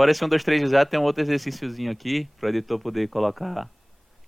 Fora esse 1, 2, 3 já tem um outro exercíciozinho aqui, pro editor poder colocar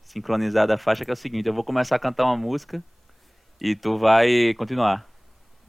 sincronizada a faixa, que é o seguinte, eu vou começar a cantar uma música e tu vai continuar.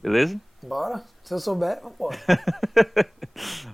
Beleza? Bora. Se eu souber, eu posso.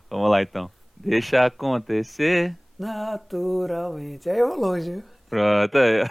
Vamos lá então. Deixa acontecer. Naturalmente. Aí eu vou longe, viu? Pronto aí.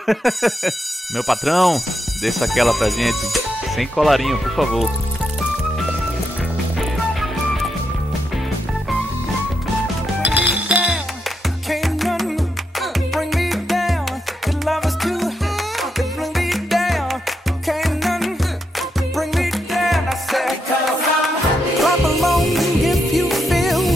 Meu patrão, deixa aquela pra gente. Sem colarinho, por favor.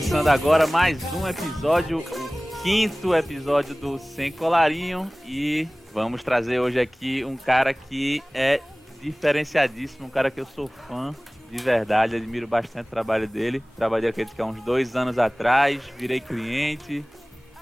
Começando agora mais um episódio, o quinto episódio do Sem Colarinho. E vamos trazer hoje aqui um cara que é diferenciadíssimo, um cara que eu sou fã de verdade, admiro bastante o trabalho dele. Trabalhei com ele há uns dois anos atrás, virei cliente.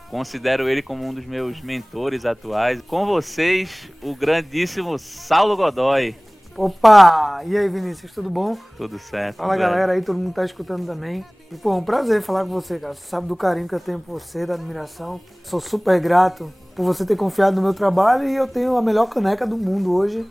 Considero ele como um dos meus mentores atuais. Com vocês, o grandíssimo Saulo Godoy. Opa! E aí, Vinícius, tudo bom? Tudo certo. Fala, velho. galera aí, todo mundo tá escutando também. E, pô, é um prazer falar com você, cara. Você sabe do carinho que eu tenho por você, da admiração. Sou super grato por você ter confiado no meu trabalho e eu tenho a melhor caneca do mundo hoje.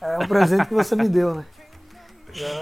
É um presente que você me deu, né?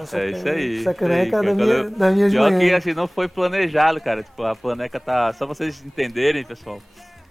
Essa É isso aí. Essa caneca aí, da minha, da Pior que assim, não foi planejado, cara. Tipo, a caneca tá. Só vocês entenderem, pessoal.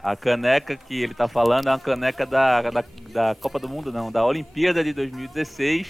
A caneca que ele tá falando é uma caneca da, da, da Copa do Mundo, não, da Olimpíada de 2016.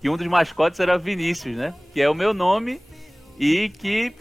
Que um dos mascotes era Vinícius, né? Que é o meu nome e que,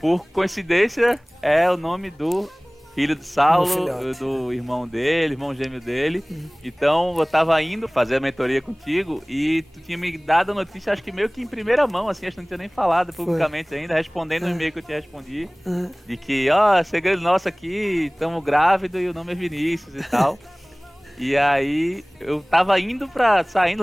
por coincidência, é o nome do filho do Saulo, do irmão dele, irmão gêmeo dele. Então eu tava indo fazer a mentoria contigo e tu tinha me dado a notícia, acho que meio que em primeira mão, assim, acho que não tinha nem falado publicamente ainda, respondendo o É. e-mail que eu te respondi, Uhum. de que, ó, segredo nosso aqui, estamos grávidos e o nome é Vinícius e tal. e aí eu tava indo pra, saindo,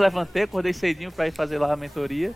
levantei, acordei cedinho pra ir fazer lá a mentoria,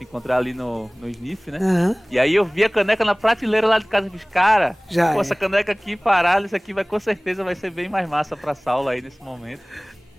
se encontrar ali no, no Sniff, né? Aham. E aí eu vi a caneca na prateleira lá de casa e fiz, cara, Já pô, é. essa caneca aqui parada, isso aqui vai com certeza vai ser bem mais massa pra Saulo aí nesse momento.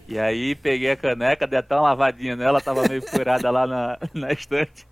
E aí peguei a caneca, dei até uma lavadinha nela, tava meio furada lá na, na estante.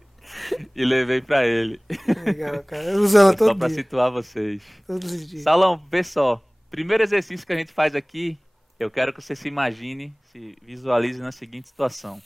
E levei pra ele. Legal, cara. Eu uso ela Só todo pra dia. situar vocês. Todos os dias. Saulão, vê só. Primeiro exercício que a gente faz aqui, eu quero que você se imagine, se visualize na seguinte situação.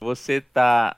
Você tá.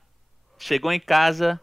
Chegou em casa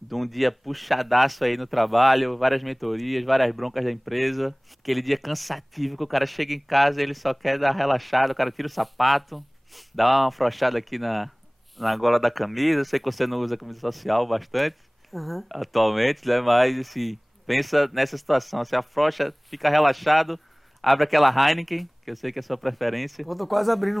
de um dia puxadaço aí no trabalho, várias mentorias, várias broncas da empresa. Aquele dia cansativo que o cara chega em casa e ele só quer dar relaxada, o cara tira o sapato, dá uma afrouxada aqui na, na gola da camisa. Eu sei que você não usa camisa social bastante Aham. atualmente, né? Mas assim, pensa nessa situação, você afrouxa, fica relaxado, abre aquela Heineken, que eu sei que é a sua preferência, Eu tô quase abrindo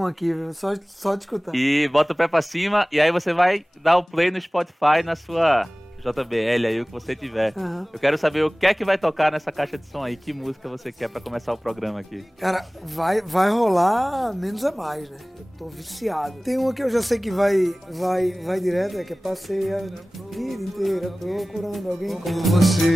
um aqui, viu? Só, só de escutar. e bota o pé pra cima, e aí você vai dar o play no Spotify na sua JBL aí, o que você tiver. Aham. Eu quero saber o que é que vai tocar nessa caixa de som aí, que música você quer pra começar o programa aqui. Cara, vai, vai rolar menos é mais, né? Eu tô viciado. Tem uma que eu já sei que vai, vai, vai direto, é que é passei a vida inteira procurando alguém como você.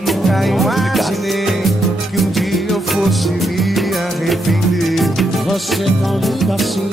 Nunca imaginei que um eu fosse me arrepender. Você tão linda assim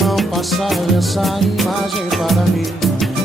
Não passava essa imagem para mim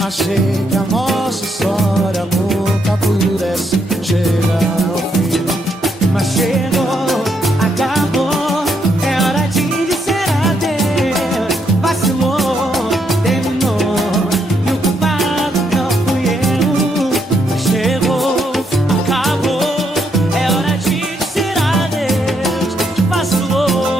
Achei que a nossa história nunca pudesse chegar ao fim Mas chegou,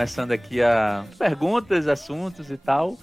começando aqui a perguntas, assuntos e tal.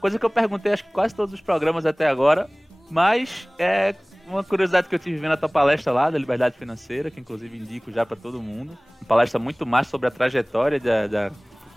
Coisa que eu perguntei acho que quase todos os programas até agora, mas é uma curiosidade que eu tive vendo a tua palestra lá da Liberdade Financeira, que inclusive indico já para todo mundo. Uma palestra muito mais sobre a trajetória da, da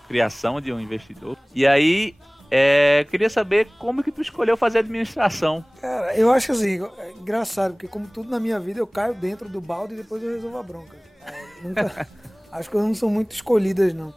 criação de um investidor. E aí É, queria saber como que tu escolheu fazer administração. Cara, eu acho assim, é engraçado, porque como tudo na minha vida, eu caio dentro do balde e depois eu resolvo a bronca. É, nunca, as coisas não são muito escolhidas, não.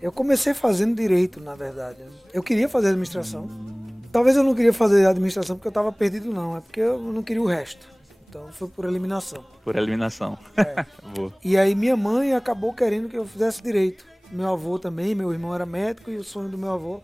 Eu comecei fazendo direito, na verdade. Eu queria fazer administração. Talvez eu não queria fazer administração porque eu estava perdido, não. É porque eu não queria o resto. Então foi por eliminação. Por eliminação. É. E aí minha mãe acabou querendo que eu fizesse direito. Meu avô também, meu irmão era médico e o sonho do meu avô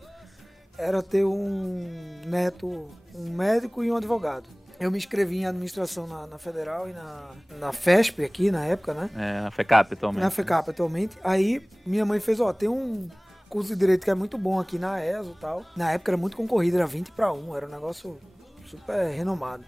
era ter um neto, um médico e um advogado. Eu me inscrevi em administração na, na Federal e na, na FESP aqui na época, né? É, a FECAP atualmente. Na FECAP atualmente. Aí minha mãe fez, ó, tem um curso de direito que é muito bom aqui na ESO e tal. Na época era muito concorrido, era 20 para 1, era um negócio super renomado.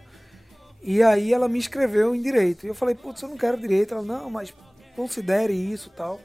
E aí ela me inscreveu em direito. E eu falei, putz, eu não quero direito. Ela, não, mas considere isso e tal.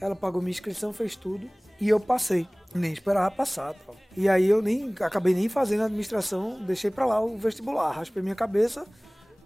Ela pagou minha inscrição, fez tudo. E eu passei. Nem esperava passar tal. E aí eu nem acabei nem fazendo a administração, deixei pra lá o vestibular. Raspei minha cabeça,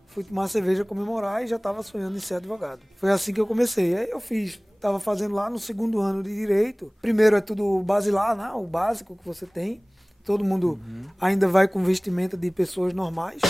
fui tomar cerveja, comemorar e já tava sonhando em ser advogado. Foi assim que eu comecei. Aí eu fiz, tava fazendo lá no segundo ano de direito. Primeiro é tudo basilar, né? O básico que você tem. Todo mundo ainda vai com vestimenta de pessoas normais.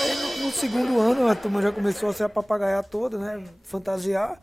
Aí no, no segundo ano a turma já começou a se papagaiar toda, né? Fantasiar.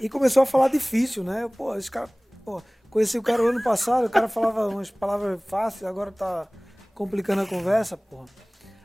E começou a falar difícil, né? Pô, esse cara. Pô, conheci o cara o ano passado, o cara falava umas palavras fáceis, agora tá complicando a conversa, porra.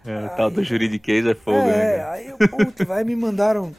É, o tal do juridiquês é fogo, né? É, aí eu, putz, vai me mandaram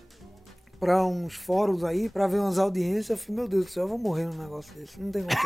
pra uns fóruns aí pra ver umas audiências. Eu falei, meu Deus do céu, eu vou morrer num negócio desse. Não tem como.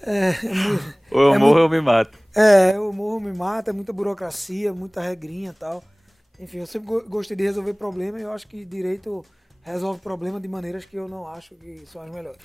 É, é muito. Ou eu é morro muito- ou eu me mato. É, eu morro, me mata, é muita burocracia, muita regrinha e tal. Enfim, eu sempre go- gostei de resolver problema e eu acho que direito resolve problema de maneiras que eu não acho que são as melhores.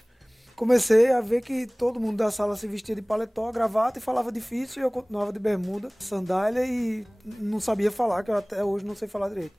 Comecei a ver que todo mundo da sala se vestia de paletó, gravata e falava difícil e eu continuava de bermuda, sandália e não sabia falar, que eu até hoje não sei falar direito.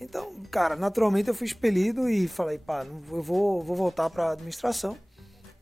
Então, cara, naturalmente eu fui expelido e falei, pá, eu vou, vou voltar para administração.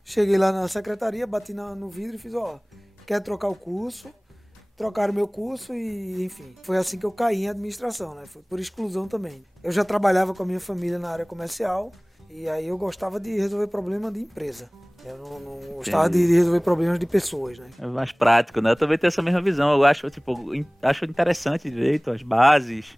Cheguei lá na secretaria, bati na- no vidro e fiz, ó, quer trocar o curso? Trocaram meu curso e, enfim, foi assim que eu caí em administração, né? Foi por exclusão também. Eu já trabalhava com a minha família na área comercial e aí eu gostava de resolver problema de empresa. Eu não, não gostava de resolver problemas de pessoas, né? É mais prático, né? Eu também tenho essa mesma visão. Eu acho, tipo, acho interessante direito, as bases,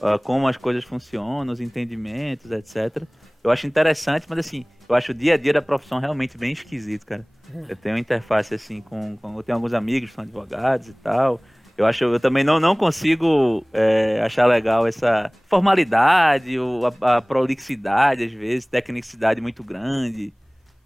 ah, como as coisas funcionam, os entendimentos, etc. Eu acho interessante, mas assim, eu acho o dia a dia da profissão realmente bem esquisito, cara. Eu tenho uma interface assim com, com- Eu tenho alguns amigos que são advogados e tal. Eu acho, eu também não, não consigo é, achar legal essa formalidade, ou a, a prolixidade, às vezes, tecnicidade muito grande.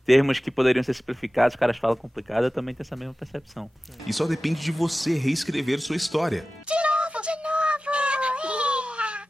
Termos que poderiam ser simplificados, os caras falam complicado, eu também tenho essa mesma percepção. E só depende de você reescrever sua história.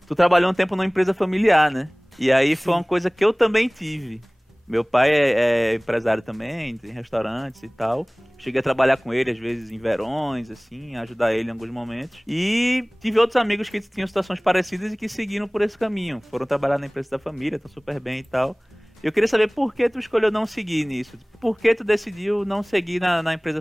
Tu trabalhou um tempo numa empresa familiar, né? E aí foi uma coisa que eu também tive. Meu pai é, é empresário também, tem restaurantes e tal. Cheguei a trabalhar com ele, às vezes, em verões, assim, ajudar ele em alguns momentos. E tive outros amigos que tinham situações parecidas e que seguiram por esse caminho. Foram trabalhar na empresa da família, estão super bem e tal. Eu queria saber por que tu escolheu não seguir nisso. Por que tu decidiu não seguir na, na empresa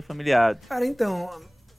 familiar? Cara, então,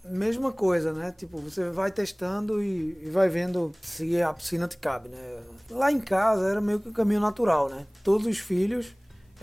mesma coisa, né? Tipo, você vai testando e, e vai vendo se a piscina te cabe, né? Lá em casa era meio que o caminho natural, né? Todos os filhos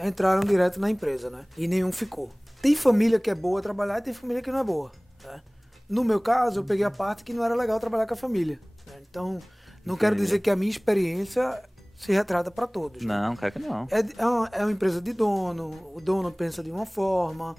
entraram direto na empresa, né? E nenhum ficou. Tem família que é boa trabalhar e tem família que não é boa, né? No meu caso, eu peguei a parte que não era legal trabalhar com a família. né? Então, não quero dizer que a minha experiência se retrata para todos. né? Não, cara que não. É, é, uma, é uma empresa de dono, o dono pensa de uma forma,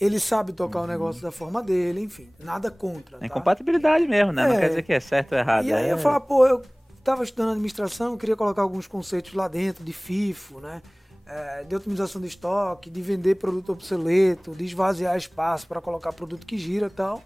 ele sabe tocar o negócio da forma dele, enfim, nada contra. É tá? incompatibilidade mesmo, né? Não É. quer dizer que é certo ou errado. E aí é... eu falava, pô, eu tava estudando administração, queria colocar alguns conceitos lá dentro, de FIFO, né? É, de otimização de estoque, de vender produto obsoleto, de esvaziar espaço para colocar produto que gira e tal.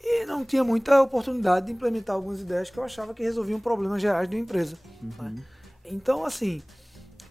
E não tinha muita oportunidade de implementar algumas ideias que eu achava que resolviam problemas reais de uma empresa. né? Então, assim,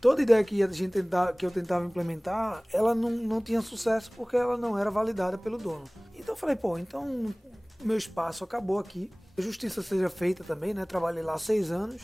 toda ideia que, a gente tentava, que eu tentava implementar, ela não, não tinha sucesso porque ela não era validada pelo dono. Então eu falei, pô, então meu espaço acabou aqui. A justiça seja feita também, né? Trabalhei lá seis anos.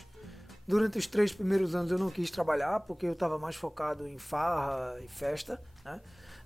Durante os três primeiros anos eu não quis trabalhar porque eu estava mais focado em farra e festa, né?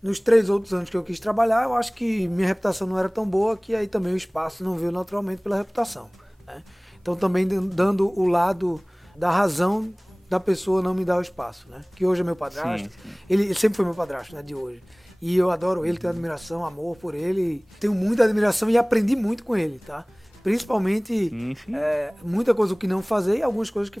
Nos três outros anos que eu quis trabalhar, eu acho que minha reputação não era tão boa que aí também o espaço não veio naturalmente pela reputação. né? Então também dan- dando o lado da razão da pessoa não me dar o espaço, né? Que hoje é meu padrasto. Sim, sim. Ele sempre foi meu padrasto, né? De hoje. E eu adoro ele, tenho admiração, amor por ele. Tenho muita admiração e aprendi muito com ele, tá? Principalmente é, muita coisa o que não fazer e algumas coisas que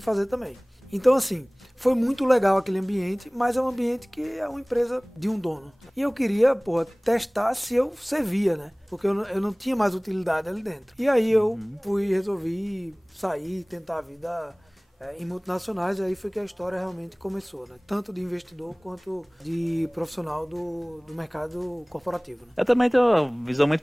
fazer também. Então, assim, foi muito legal aquele ambiente, mas é um ambiente que é uma empresa de um dono. E eu queria, porra, testar se eu servia, né? Porque eu não, eu não tinha mais utilidade ali dentro. E aí eu fui, resolvi sair, tentar a vida é, em multinacionais, e aí foi que a história realmente começou, né? Tanto de investidor quanto de profissional do, do mercado corporativo. Né? Eu também tenho uma visão muito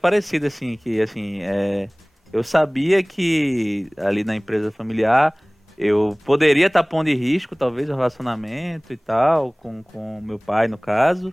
parecida, assim, que assim, é, eu sabia que ali na empresa familiar eu poderia estar pondo em risco, talvez, o relacionamento e tal, com, com meu pai, no caso.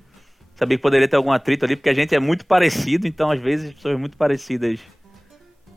Sabia que poderia ter algum atrito ali, porque a gente é muito parecido, então às vezes pessoas muito parecidas.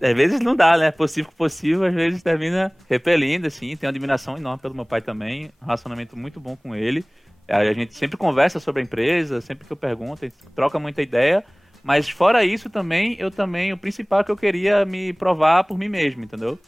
Às vezes não dá, né? Possível que possível, às vezes termina repelindo, assim. Tenho admiração enorme pelo meu pai também. Um relacionamento muito bom com ele. A gente sempre conversa sobre a empresa, sempre que eu pergunto, a gente troca muita ideia. Mas fora isso também, eu também, o principal é que eu queria me provar por mim mesmo, entendeu?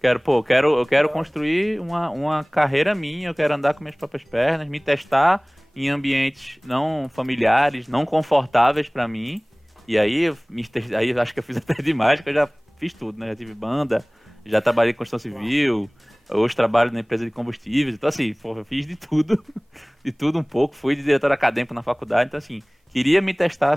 Quero, pô, quero, eu quero construir uma, uma carreira minha, eu quero andar com minhas próprias pernas, me testar em ambientes não familiares, não confortáveis pra mim. E aí, me aí acho que eu fiz até demais, porque eu já fiz tudo, né? Já tive banda, já trabalhei em construção civil, hoje trabalho na empresa de combustíveis. Então, assim, pô, eu fiz de tudo, de tudo um pouco. Fui de diretor acadêmico na faculdade, então, assim, queria me testar.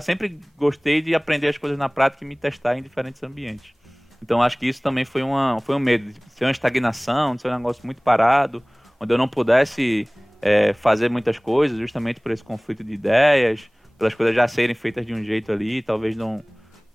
Sempre gostei de aprender as coisas na prática e me testar em diferentes ambientes. Então, acho que isso também foi, uma, foi um medo, de ser uma estagnação, de ser um negócio muito parado, onde eu não pudesse é, fazer muitas coisas, justamente por esse conflito de ideias, pelas coisas já serem feitas de um jeito ali, talvez não,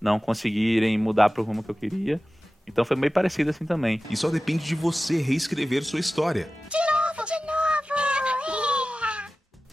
não conseguirem mudar para o rumo que eu queria. Então foi meio parecido assim também. E só depende de você reescrever sua história.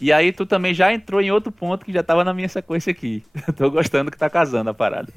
E aí tu também já entrou em outro ponto que já tava na minha sequência aqui. Tô gostando que tá casando a parada.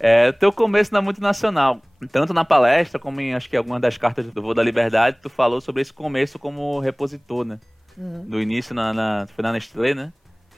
É, teu começo na multinacional, tanto na palestra como em acho que algumas das cartas do Voo da Liberdade, tu falou sobre esse começo como repositor, né? No início na, na, foi na Nestlé, né?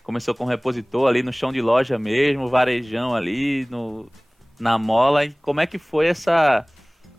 Começou como repositor ali no chão de loja mesmo, varejão ali, no, na mola. E como é que foi essa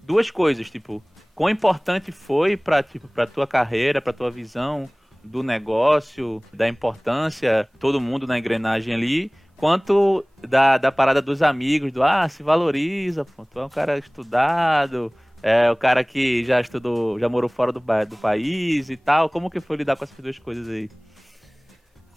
duas coisas, tipo, quão importante foi para tipo, para tua carreira, para tua visão do negócio, da importância, todo mundo na engrenagem ali, quanto da, da parada dos amigos, do ah, se valoriza, pô, tu é um cara estudado, é o cara que já estudou, já morou fora do, do país e tal. Como que foi lidar com essas duas coisas aí?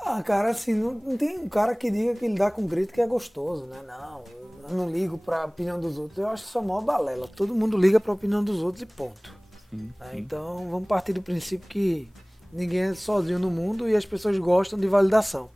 Ah, cara, assim, não, não tem um cara que diga que lidar com grito que é gostoso, né? Não, eu não ligo pra opinião dos outros. Eu acho isso a maior balela. Todo mundo liga pra opinião dos outros e ponto. Né? Então, vamos partir do princípio que ninguém é sozinho no mundo e as pessoas gostam de validação.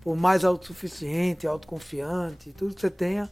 Por mais autossuficiente, autoconfiante, tudo que você tenha,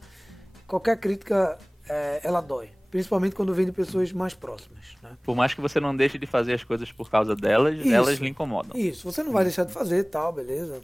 qualquer crítica, é, ela dói. Principalmente quando vem de pessoas mais próximas, né? Por mais que você não deixe de fazer as coisas por causa delas, Isso. elas lhe incomodam. Isso, você não vai deixar de fazer tal, beleza.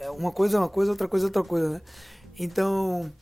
É uma coisa é uma coisa, outra coisa é outra coisa, né? Então,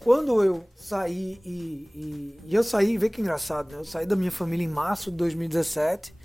quando eu saí e, e, e eu saí, vê que engraçado, né? Eu saí da minha família em março de 2017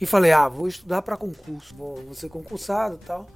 e falei, ah, vou estudar para concurso, vou, vou ser concursado e tal.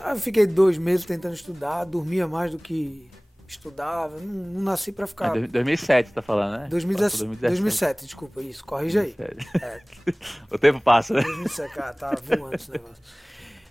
Aí eu fiquei dois meses tentando estudar, dormia mais do que estudava, não, não nasci para É, ficar... dois- 2007 tá falando, né? 2017, 2017. 2007, desculpa, isso, corrija aí. 2007. É, O tempo passa, né? 2007, cara, tá voando esse negócio.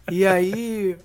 E aí,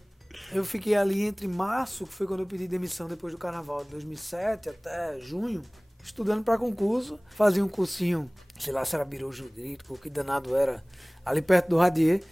eu fiquei ali entre março, que foi quando eu pedi demissão depois do carnaval de 2007, até junho, estudando para concurso. Fazia um cursinho, sei lá se era Birou Jurídico, que danado era, ali perto do Radier.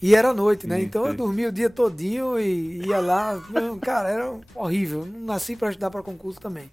E era noite, né? Então eu dormia o dia todinho e ia lá. Cara, era horrível. Não nasci para estudar para concurso também.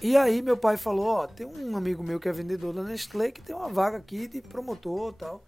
E aí meu pai falou, ó, tem um amigo meu que é vendedor da Nestlé que tem uma vaga aqui de promotor e tal.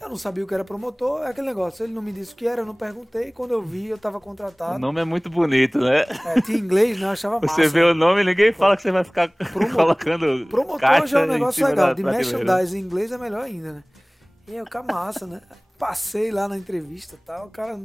Eu não sabia o que era promotor, é aquele negócio. Ele não me disse o que era, eu não perguntei. Quando eu vi, eu tava O contratado. nome é muito bonito, né? É, tinha inglês, né? Eu achava massa. Você vê o nome e ninguém fala que você vai ficar colocando Promotor já é um negócio legal. De merchandise em inglês é melhor ainda, né? E o cara massa, né? Passei lá na entrevista e tal. O cara.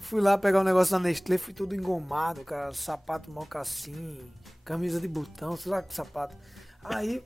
Fui lá pegar um negócio na Nestlé, fui tudo engomado, cara. Sapato mocassim, camisa de botão, sei lá que sapato. Aí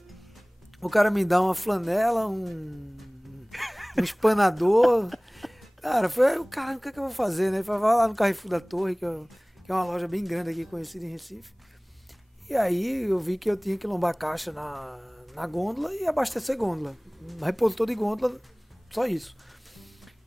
o cara me dá uma flanela, um, um espanador. Cara, foi o cara, o que, é que eu vou fazer, né? Falou, vai lá no Carrefour da Torre, que, eu- que é uma loja bem grande aqui, conhecida em Recife. E aí eu vi que eu tinha que lombar caixa na, na gôndola e abastecer gôndola. Repositor de gôndola, só isso.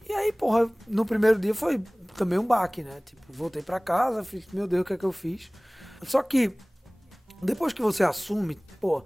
E aí, porra, no primeiro dia foi também um baque, né? Tipo, voltei pra casa, fiz, meu Deus, o que é que eu fiz? Só que depois que você assume, pô,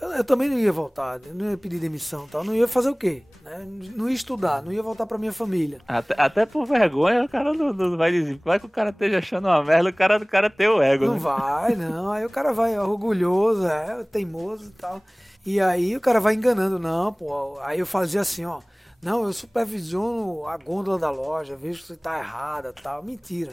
eu, eu também não ia voltar, não ia pedir demissão, tal, não ia fazer o quê? Né? Não ia estudar, não ia voltar pra minha família. Até, até por vergonha, o cara não, não vai dizer. Vai que o cara esteja achando uma merda, o cara, o cara tem o ego, Não né? vai, não. Aí o cara vai orgulhoso, é, teimoso e tal. E aí o cara vai enganando, não, pô. Aí eu fazia assim, ó. Não, eu supervisiono a gôndola da loja, vejo se tá errada tal. Mentira.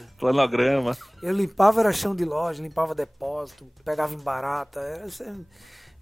Planograma. Eu limpava era chão de loja, limpava depósito, pegava em barata. Era,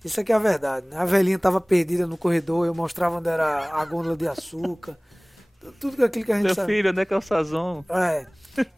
isso, é- aqui é a verdade. Né? A velhinha tava perdida no corredor, eu mostrava onde era a gôndola de açúcar. Tudo aquilo que a gente Meu sabe. filho, onde é que é? É.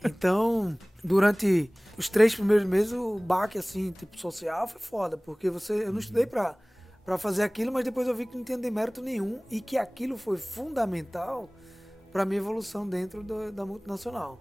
Então, durante os três primeiros meses, o baque, assim, tipo, social foi foda, porque você, eu não estudei pra, pra fazer aquilo, mas depois eu vi que não tinha demérito nenhum e que aquilo foi fundamental pra minha evolução dentro do- da multinacional.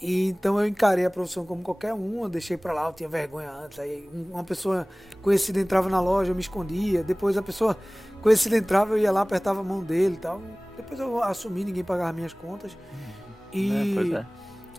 E então eu encarei a profissão como qualquer um, eu deixei pra lá, eu tinha vergonha antes. Aí um- uma pessoa conhecida entrava na loja, eu me escondia. Depois a pessoa conhecida entrava, eu ia lá, apertava a mão dele e tal. Depois eu assumi, ninguém pagava minhas contas. E, É, é.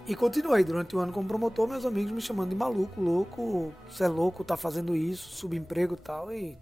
e continuei durante o ano como promotor, meus amigos me chamando de maluco, louco, você é louco, tá fazendo isso, subemprego e tal. E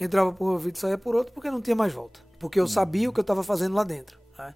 entrava por um ouvido e saía por outro porque não tinha mais volta. Porque eu sabia o que eu estava fazendo lá dentro. né?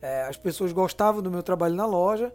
É, as pessoas gostavam do meu trabalho na loja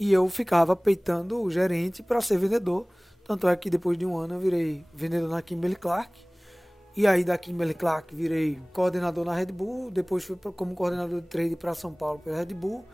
e eu ficava peitando o gerente para ser vendedor. Tanto é que depois de um ano eu virei vendedor na Kimberly Clark. E aí da Kimberly Clark virei coordenador na Red Bull, depois fui como coordenador de trade para São Paulo pela Red Bull,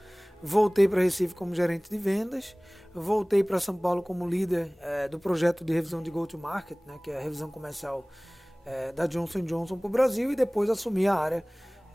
voltei para Recife como gerente de vendas, voltei para São Paulo como líder eh, do projeto de revisão de go-to-market, né, que é a revisão comercial eh, da Johnson Johnson para o Brasil e depois assumi a área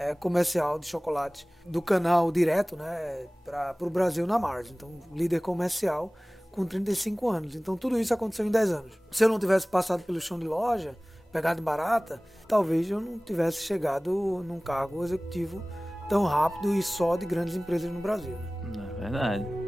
eh, comercial de chocolate do canal direto né, para o Brasil na Mars. Então, líder comercial com 35 anos. Então, tudo isso aconteceu em 10 anos. Se eu não tivesse passado pelo chão de loja, pegado barata, talvez eu não tivesse chegado num cargo executivo tão rápido e só de grandes empresas no Brasil. né? É verdade.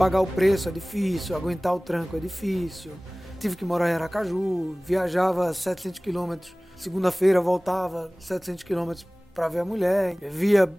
Pagar o preço é difícil, aguentar o tranco é difícil. Tive que morar em Aracaju, viajava 700 quilômetros. Segunda-feira voltava 700 quilômetros para ver a mulher. Via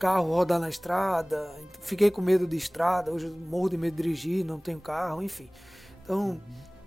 carro rodar na estrada. Fiquei com medo de estrada. Hoje morro de medo de dirigir, não tenho carro, enfim. Então,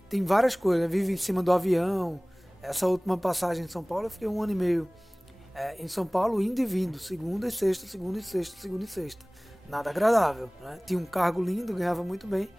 tem várias coisas. né? Vivo em cima do avião. Essa última passagem em São Paulo, eu fiquei um ano e meio é, em São Paulo, indo e vindo, segunda e sexta, segunda e sexta, segunda e sexta. Nada agradável. Né? Tinha um cargo lindo, ganhava muito bem,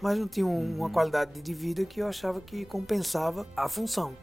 mas não tinha um- uma qualidade de vida que eu achava que compensava a função.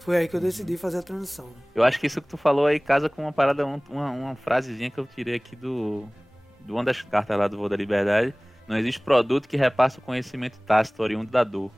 Foi aí que eu decidi fazer a transição. né? Eu acho que isso que tu falou aí casa com uma parada, um- uma, uma frasezinha que eu tirei aqui do, do uma das cartas lá do Voo da Liberdade. Não existe produto que repassa o conhecimento tácito oriundo da dor.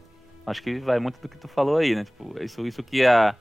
Acho que vai muito do que tu falou aí, né? Tipo, isso, isso que a,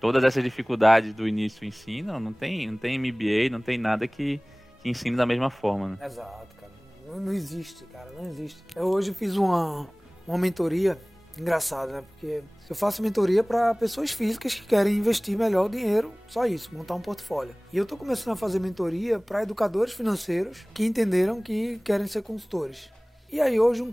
todas essas dificuldades do início ensinam, não tem, não tem MBA, não tem nada que, que ensine da mesma forma, né? Exato, cara. Não, existe, cara, não existe. Eu hoje fiz uma, uma mentoria, engraçado, né? Porque eu faço mentoria para pessoas físicas que querem investir melhor o dinheiro, só isso, montar um portfólio. E eu tô começando a fazer mentoria para educadores financeiros que entenderam que querem ser consultores. E aí hoje um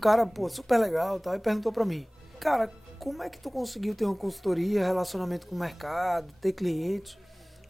cara, pô, super legal, tal, e perguntou para mim: "Cara, como é que tu conseguiu ter uma consultoria, relacionamento com o mercado, ter clientes?"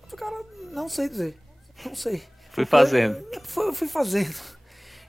Eu falei, cara, não sei dizer. Não sei. Fui fazendo. Foi, eu fui fazendo.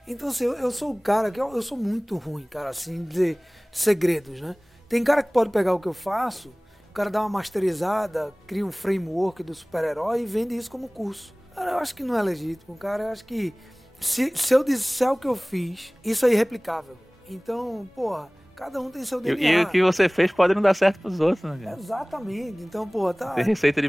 Então, assim, eu, eu sou o cara que eu, eu sou muito ruim, cara, assim, de segredos, né? Tem cara que pode pegar o que eu faço, o cara dá uma masterizada, cria um framework do super-herói e vende isso como curso. Cara, eu acho que não é legítimo, cara. Eu acho que se, se eu disser o que eu fiz, isso é irreplicável. Então, porra, cada um tem seu E, DNA. e o que você fez pode não dar certo pros outros, né? cara? Exatamente. Então, porra, tá. Tem receita de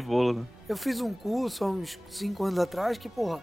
bolo, né? Eu fiz um curso há uns 5 anos atrás que, porra,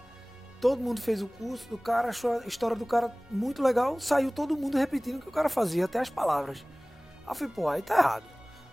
todo mundo fez o curso do cara, achou a história do cara muito legal, saiu todo mundo repetindo o que o cara fazia, até as palavras. Aí eu falei, pô, aí tá errado.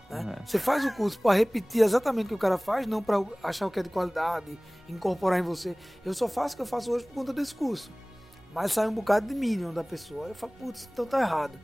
Né? É. Você faz o curso para repetir exatamente o que o cara faz, não para achar o que é de qualidade, incorporar em você. Eu só faço o que eu faço hoje por conta desse curso. Mas sai um bocado de minion da pessoa. Eu falo, putz, então tá errado.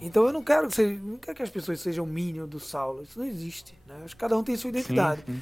Então eu não quero que você, não quero que as pessoas sejam minion do Saulo. Isso não existe. Né? Acho que cada um tem sua identidade. sim.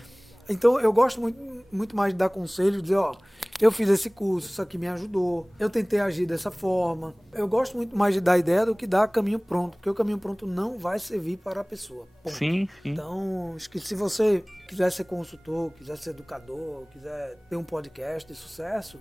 Então eu gosto muito, muito mais de dar conselho, dizer, ó, eu fiz esse curso, isso aqui me ajudou, eu tentei agir dessa forma. Eu gosto muito mais de dar ideia do que dar caminho pronto, porque o caminho pronto não vai servir para a pessoa. ponto. Sim, sim. Então, acho que se você quiser ser consultor, quiser ser educador, quiser ter um podcast de sucesso,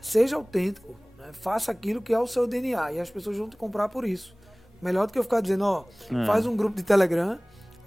seja autêntico, né? faça aquilo que é o seu DNA e as pessoas vão te comprar por isso. Melhor do que eu ficar dizendo, ó, É. faz um grupo de Telegram,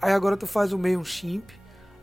aí agora tu faz o meio um chimp,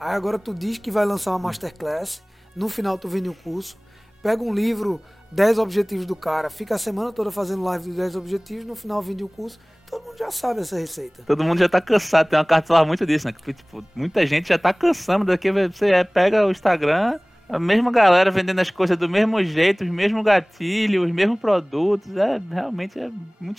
aí agora tu diz que vai lançar uma masterclass, no final tu vende o curso, pega um livro, 10 objetivos do cara, fica a semana toda fazendo live de 10 objetivos, no final vende o curso, todo mundo já sabe essa receita. Todo mundo já tá cansado. Tem uma carta que fala muito disso, né? Que, tipo, muita gente já tá cansando daqui. Você é, pega o Instagram, a mesma galera vendendo as coisas do mesmo jeito, os mesmos gatilhos, os mesmos produtos. É, realmente é muito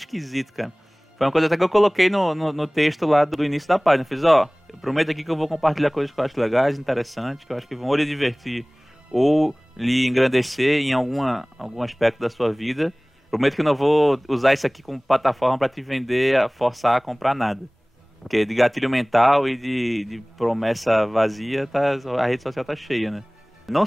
esquisito, cara. Foi uma coisa até que eu coloquei no, no, no texto lá do, do início da página. Fiz, ó, eu prometo aqui que eu vou compartilhar coisas que eu acho legais, interessantes, que eu acho que vão ou lhe divertir ou lhe engrandecer em alguma, algum aspecto da sua vida. Prometo que não vou usar isso aqui como plataforma para te vender, forçar a comprar nada. Porque de gatilho mental e de, de promessa vazia, tá, a rede social tá cheia, né? Não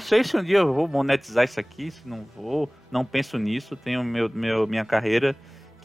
sei se um dia eu vou monetizar isso aqui, se não vou, não penso nisso. Tenho meu, meu, minha carreira,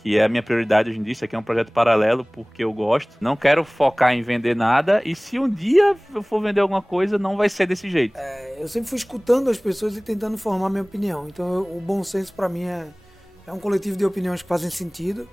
que é a minha prioridade hoje em dia. Isso aqui é um projeto paralelo porque eu gosto. Não quero focar em vender nada. E se um dia eu for vender alguma coisa, não vai ser desse jeito. É, eu sempre fui escutando as pessoas e tentando formar minha opinião. Então, eu- o bom senso para mim é, é um coletivo de opiniões que fazem sentido.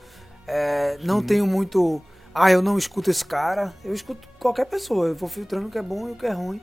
É, não tenho muito. Ah, eu não escuto esse cara. Eu escuto qualquer pessoa. Eu vou filtrando o que é bom e o que é ruim.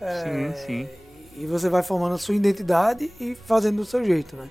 É, Sim, sim. E você vai formando a sua identidade e fazendo do seu jeito, né?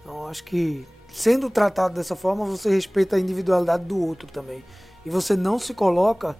Então, acho que sendo tratado dessa forma, você respeita a individualidade do outro também. E você não se coloca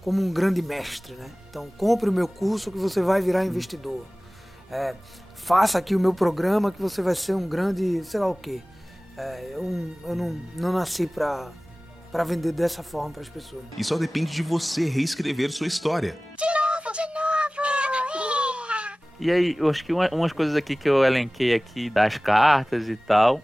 como um grande mestre, né? Então, compre o meu curso que você vai virar investidor. É, faça aqui o meu programa que você vai ser um grande, sei lá o quê. É, eu eu não, não nasci pra, pra vender dessa forma para as pessoas. E só depende de você reescrever sua história. E aí, eu acho que uma- umas coisas aqui que eu elenquei aqui das cartas e tal.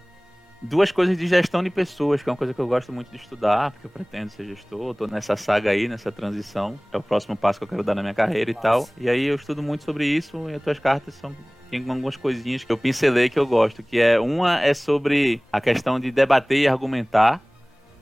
Duas coisas de gestão de pessoas, que é uma coisa que eu gosto muito de estudar, porque eu pretendo ser gestor, tô nessa saga aí, nessa transição. É o próximo passo que eu quero dar na minha carreira e tal. E aí eu estudo muito sobre isso e as tuas cartas são tem algumas coisinhas que eu pincelei que eu gosto, que é uma é sobre a questão de debater e argumentar,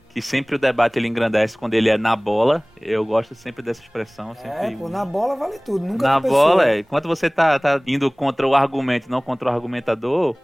que sempre o debate ele engrandece quando ele é na bola. Eu gosto sempre dessa expressão, sempre É, pô, na bola vale tudo. Nunca na bola, é. Enquanto você tá, tá indo contra o argumento e não contra o argumentador,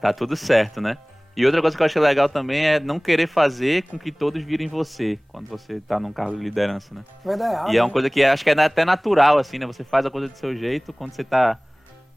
tá tudo certo, né? E outra coisa que eu achei legal também é não querer fazer com que todos virem você, quando você tá num cargo de liderança, né? Errado. e é uma né? coisa que acho que é até natural, assim, né? Você faz a coisa do seu jeito, quando você tá,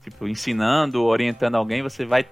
tipo, ensinando, orientando alguém, você vai...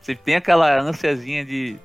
Você tem aquela ânsiazinha de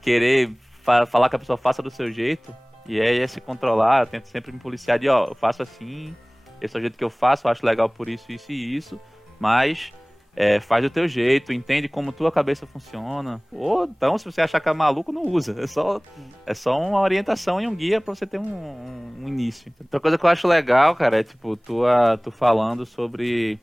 querer fa- falar que a pessoa faça do seu jeito, e aí é se controlar, eu tento sempre me policiar de, ó, eu faço assim, esse é o jeito que eu faço, eu acho legal por isso, isso e isso, mas é, faz do teu jeito, entende como tua cabeça funciona. Ou então, se você achar que é maluco, não usa. É só, é só uma orientação e um guia pra você ter um, um- um início. Outra coisa que eu acho legal, cara, é tipo, tu, ah, tu falando sobre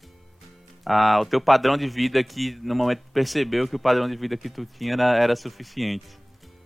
ah, o teu padrão de vida que no momento percebeu que o padrão de vida que tu tinha era, era suficiente.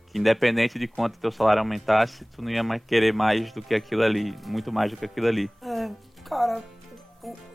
Que independente de quanto teu salário aumentasse, tu não ia mais querer mais do que aquilo ali, muito mais do que aquilo ali. É, cara,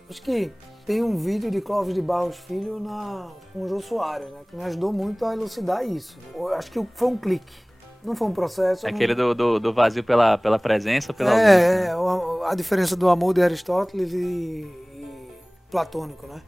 acho que tem um vídeo de Clóvis de Barros Filho na, com o Jô Soares, né? Que me ajudou muito a elucidar isso. Eu acho que foi um clique. Não foi um processo. É não- aquele do, do, do vazio pela, pela presença, pela ausência. É, é, o- a diferença do amor de Aristóteles e, e platônico, né?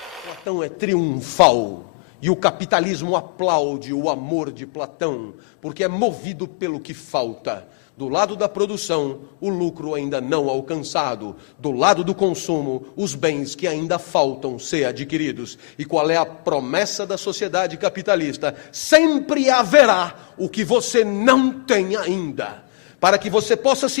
Platão é triunfal e o capitalismo aplaude o amor de Platão, porque é movido pelo que falta. Do lado da produção, o lucro ainda não alcançado. Do lado do consumo, os bens que ainda faltam ser adquiridos. E qual é a promessa da sociedade capitalista? Sempre haverá o que você não tem ainda para que você possa se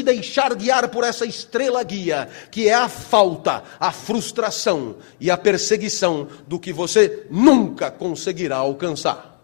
deixar guiar por essa estrela guia, que é a falta, a frustração e a perseguição do que você nunca conseguirá alcançar.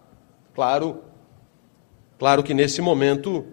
Claro, claro que nesse momento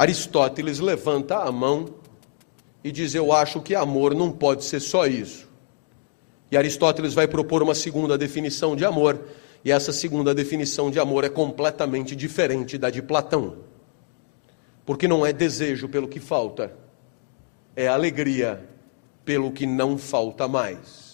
Aristóteles levanta a mão e diz: Eu acho que amor não pode ser só isso. E Aristóteles vai propor uma segunda definição de amor, e essa segunda definição de amor é completamente diferente da de Platão. Porque não é desejo pelo que falta, é alegria pelo que não falta mais.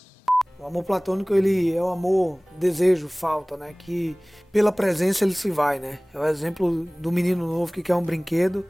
O amor platônico ele é o amor desejo, falta, né? Que pela presença ele se vai, né? É o exemplo do menino novo que quer um brinquedo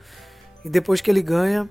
e depois que ele ganha,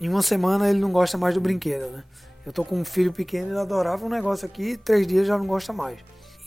em uma semana ele não gosta mais do brinquedo, né? Eu tô com um filho pequeno, ele adorava um negócio aqui, três dias já não gosta mais.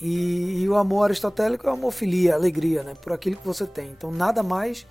E, e o amor aristotélico é amor filia, alegria, né? Por aquilo que você tem. Então nada mais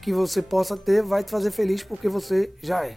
que você possa ter vai te fazer feliz porque você já é.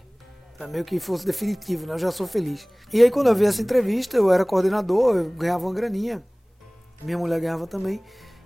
É meio que fosse definitivo, né? Eu já sou feliz. E aí quando eu vi essa entrevista, eu era coordenador, eu ganhava uma graninha. Minha mulher ganhava também.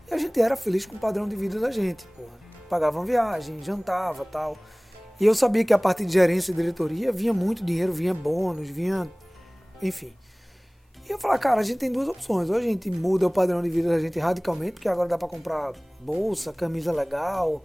E a gente era feliz com o padrão de vida da gente. Porra. Pagava uma viagem, jantava tal. E eu sabia que a parte de gerência e diretoria vinha muito dinheiro, vinha bônus, vinha. Enfim. E eu falava, cara, a gente tem duas opções. Ou a gente muda o padrão de vida da gente radicalmente, porque agora dá para comprar bolsa, camisa legal,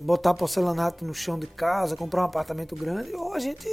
botar porcelanato no chão de casa, comprar um apartamento grande, ou a gente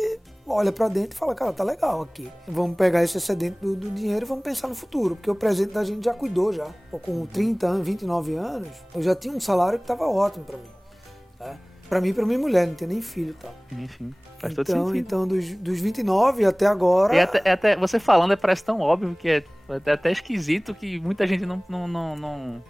olha para dentro e fala, cara, tá legal aqui. Vamos pegar esse excedente do, do dinheiro e vamos pensar no futuro, porque o presente da gente já cuidou já. Com 30 anos, 29 anos, eu já tinha um salário que tava ótimo para mim. Né? Para mim e pra minha mulher, não tem nem filho e tal. Enfim, faz todo Então, sentido. então dos, dos 29 até agora. E até, é até- você falando parece tão óbvio que é até, até esquisito que muita gente não, não, não, não,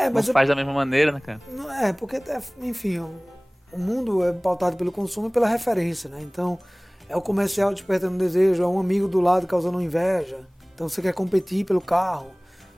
é, não mas eu- faz da mesma maneira, né, cara? Não é, porque, enfim, o, mundo é pautado pelo consumo e pela referência, né? Então, é o comercial despertando desejo, é um amigo do lado causando inveja. Então, você quer competir pelo carro,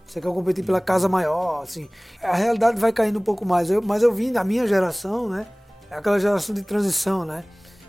você quer competir pela casa maior, assim. A realidade vai caindo um pouco mais. Eu, mas eu vim da minha geração, né? É aquela geração de transição, né?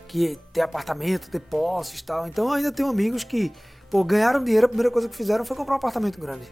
Que ter apartamento, ter posses e tal. Então, eu ainda tenho amigos que, pô, ganharam dinheiro, a primeira coisa que fizeram foi comprar um apartamento grande,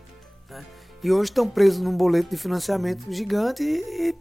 né? E hoje estão presos num boleto de financiamento gigante e, e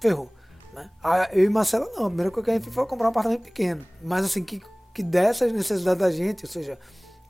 ferrou. Né? Eu e Marcela não, a primeira coisa que a gente fez foi comprar um apartamento pequeno. Mas assim, que, que desse as necessidades da gente, ou seja,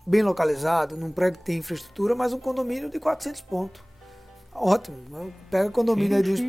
bem localizado, num prédio que tem infraestrutura, mas um condomínio de 400 pontos. Ótimo. Pega condomínio aí de uns-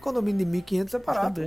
condomínio de 1.500 é barato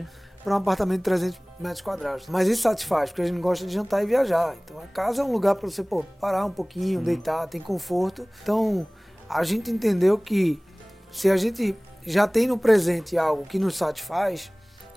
para um apartamento de 300 metros quadrados. Mas isso satisfaz, porque a gente gosta de jantar e viajar. Então a casa é um lugar para você pô, parar um pouquinho, deitar, tem conforto. Então a gente entendeu que se a gente já tem no presente algo que nos satisfaz,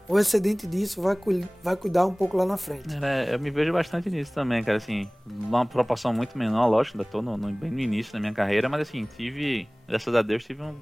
o excedente disso vai, cu- vai cuidar um pouco lá na frente. É, eu me vejo bastante nisso também, cara, assim, numa proporção muito menor, lógico, ainda tô no, no- bem no início da minha carreira, mas assim, tive, graças a Deus, tive um,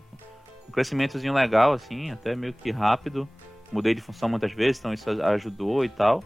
um crescimentozinho legal, assim, até meio que rápido, mudei de função muitas vezes, então isso ajudou e tal,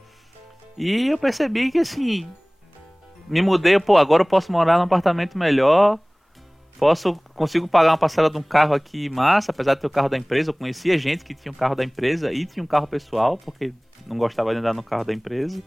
e eu percebi que, assim, me mudei, pô, agora eu posso morar num apartamento melhor, posso, consigo pagar uma parcela de um carro aqui massa, apesar de ter o carro da empresa, eu conhecia gente que tinha um carro da empresa e tinha um carro pessoal, porque não gostava de andar no carro da empresa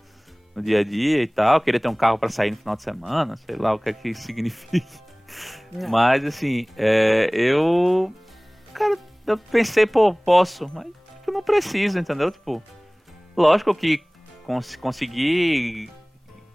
no dia a dia e tal, queria ter um carro para sair no final de semana, sei lá o que é que isso significa. É. Mas assim, é, eu cara, eu pensei, pô, posso, mas eu não preciso, entendeu? Tipo, lógico que cons consegui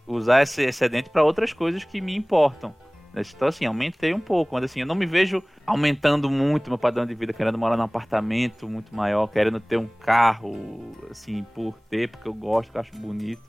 usar esse excedente para outras coisas que me importam. Então, assim, aumentei um pouco, mas assim, eu não me vejo aumentando muito meu padrão de vida, querendo morar num apartamento muito maior, querendo ter um carro, assim, por ter, porque eu gosto, que eu acho bonito.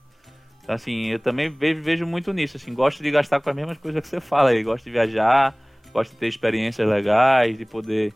Então, assim, eu também vejo, muito nisso, assim, gosto de gastar com as mesmas coisas que você fala aí, gosto de viajar, gosto de ter experiências legais, de poder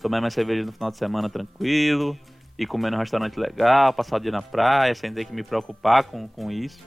tomar minha cerveja no final de semana tranquilo, ir comer num restaurante legal, passar o dia na praia, sem ter que me preocupar com, com isso.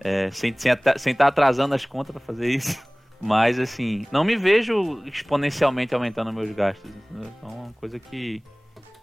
É, sem estar sem, sem tá atrasando as contas para fazer isso. Mas, assim, não me vejo exponencialmente aumentando meus gastos. entendeu? Então, é uma coisa que,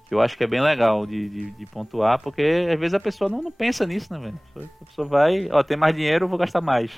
que eu acho que é bem legal de, de, de pontuar, porque às vezes a pessoa não, não pensa nisso, né, velho? A pessoa- vai, ó, tem mais dinheiro, eu vou gastar mais.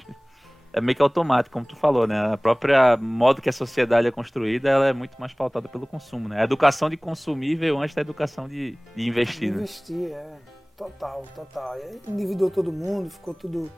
É meio que automático, como tu falou, né? A própria modo que a sociedade é construída, ela é muito mais pautada pelo consumo, né? A educação de consumir veio antes da educação de, de investir, né? Investir, é. Total, total. E aí endividou todo mundo, ficou tudo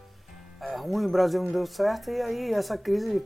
é, ruim, o Brasil não deu certo, e aí essa crise.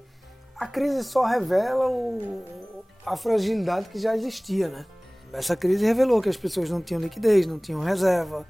A crise só revela o- a fragilidade que já existia, né? Essa crise revelou que as pessoas não tinham liquidez, não tinham reserva,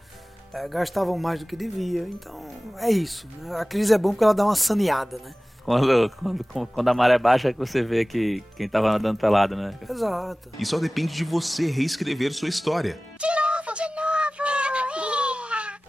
é, gastavam mais do que devia. Então é isso. né? A crise é bom porque ela dá uma saneada, né? Quando, quando, quando a maré baixa é que você vê que quem tava nadando pelado, né? Exato. E só depende de você reescrever sua história.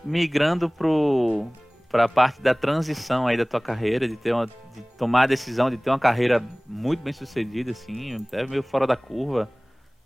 migrando pro para a parte da transição aí da tua carreira, de ter uma, de tomar a decisão de ter uma carreira muito bem sucedida, assim, até meio fora da curva,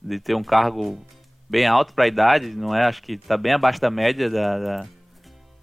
de ter um cargo bem alto para a idade, não é? Acho que tá bem abaixo da média da, da-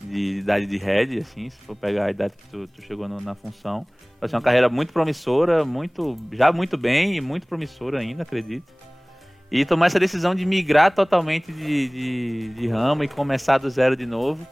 de idade de head, assim, se for pegar a idade que tu, tu chegou no- na função. Vai ser uma carreira muito promissora, muito já muito bem e muito promissora ainda, acredito. E tomar essa decisão de migrar totalmente de, de, de ramo e começar do zero de novo.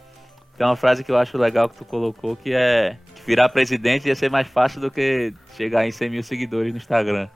Tem uma frase que eu acho legal que tu colocou, que é que virar presidente ia ser mais fácil do que chegar em 100 mil seguidores no Instagram.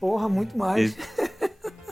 Porra, muito mais.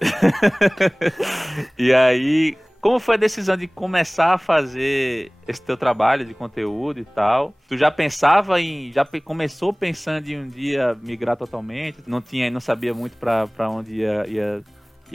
E aí, como foi a decisão de começar a fazer esse teu trabalho de conteúdo e tal? Tu já pensava em, já começou pensando em um dia migrar totalmente? Não tinha, não sabia muito pra pra onde ia, ia,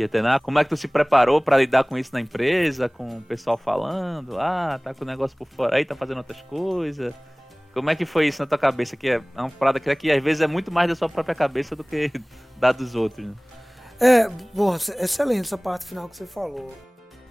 treinar? Como é que tu se preparou pra lidar com isso na empresa, com o pessoal falando, ah, tá com o negócio por fora aí, tá fazendo outras coisas? Como é que foi isso na tua cabeça? Que é uma parada que, que às vezes é muito mais da sua própria cabeça do que da dos outros, né? É, bom, ex- excelente essa parte final que você falou.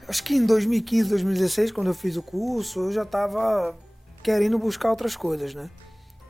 Acho que em 2015, 2016, quando eu fiz o curso, eu já estava querendo buscar outras coisas, né?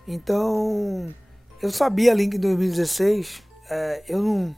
Então, eu sabia ali que em 2016 é, eu não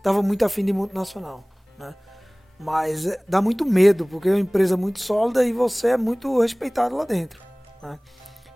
estava muito afim de multinacional, né? Mas é, dá muito medo, porque é uma empresa muito sólida e você é muito respeitado lá dentro, né?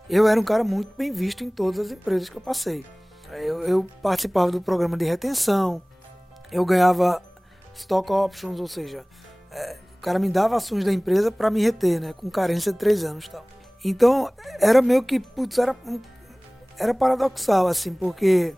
Eu era um cara muito bem visto em todas as empresas que eu passei. Eu, eu participava do programa de retenção, eu ganhava stock options, ou seja, é, o cara me dava ações da empresa para me reter, né, com carência de três anos tal. Então era meio que, putz, era, era paradoxal, assim, porque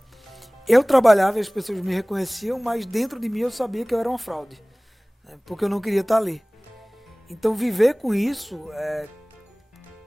eu trabalhava e as pessoas me reconheciam, mas dentro de mim eu sabia que eu era uma fraude, né, porque eu não queria estar ali. Então viver com isso é,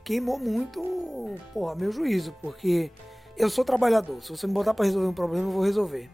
queimou muito, porra, meu juízo, porque eu sou trabalhador. Se você me botar para resolver um problema, eu vou resolver.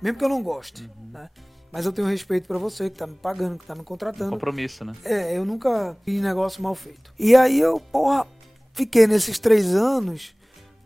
Mesmo que eu não goste, né? Mas eu tenho respeito para você que tá me pagando, que tá me contratando. Compromisso, né? É, eu nunca fiz negócio mal feito. E aí eu, porra, fiquei nesses três anos,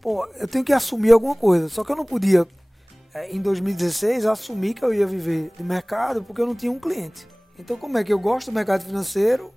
pô, eu tenho que assumir alguma coisa. Só que eu não podia, em 2016, assumir que eu ia viver de mercado porque eu não tinha um cliente. Então como é que eu gosto do mercado financeiro,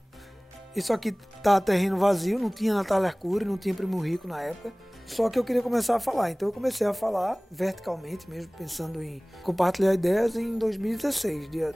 isso aqui tá terreno vazio, não tinha Natália Arcuri, não tinha Primo Rico na época. Só que eu queria começar a falar. Então eu comecei a falar verticalmente mesmo, pensando em compartilhar ideias em 2016, dia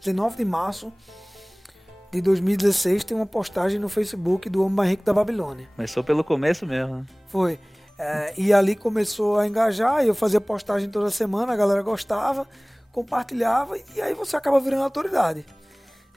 19 de março de 2016 tem uma postagem no Facebook do Homem Mais Rico da Babilônia. Começou pelo começo mesmo, né? Foi. É, e ali começou a engajar, eu fazia postagem toda semana, a galera gostava, compartilhava, e aí você acaba virando autoridade.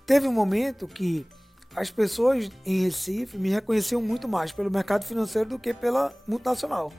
Teve um momento que as pessoas em Recife me reconheciam muito mais pelo mercado financeiro do que pela multinacional.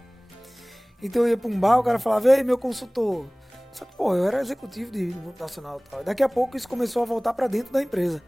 Então eu ia para um bar, o cara falava, ei, meu consultor. Só que, pô, eu era executivo de multinacional e tal. Daqui a pouco isso começou a voltar para dentro da empresa.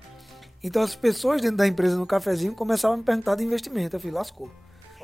Então as pessoas dentro da empresa no cafezinho começavam a me perguntar de investimento. Eu falei, lascou.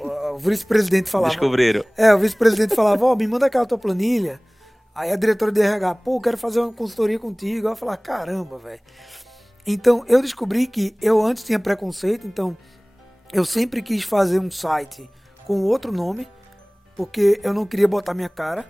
O, vice-presidente falava. Descobriram. É, o vice-presidente falava, ó, me manda aquela tua planilha. Aí a diretora de RH, pô, eu quero fazer uma consultoria contigo. Eu falava, caramba, velho. Então eu descobri que eu antes tinha preconceito, então eu sempre quis fazer um site com outro nome, porque eu não queria botar minha cara,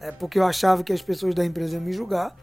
né, porque eu achava que as pessoas da empresa iam me julgar.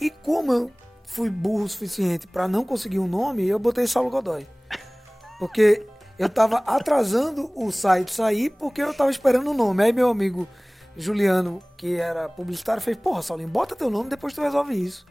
E como eu fui burro o suficiente para não conseguir um nome, eu botei Saulo Godoy. Porque eu tava atrasando o site sair porque eu tava esperando o nome. Aí meu amigo Juliano, que era publicitário, fez, porra, Saulinho, bota teu nome, depois tu resolve isso.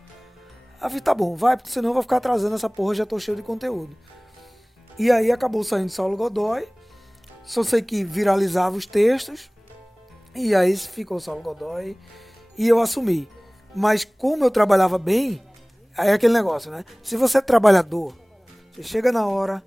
Aí eu falei, tá bom, vai, porque senão eu vou ficar atrasando essa porra, já tô cheio de conteúdo. E aí acabou saindo Saulo Godoy. Só sei que viralizava os textos. E aí ficou Saulo Godoy. E eu assumi. Mas como eu trabalhava bem, aí é aquele negócio, né? Se você é trabalhador, você chega na hora,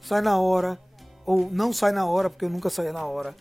sai na hora, ou não sai na hora, porque eu nunca saía na hora,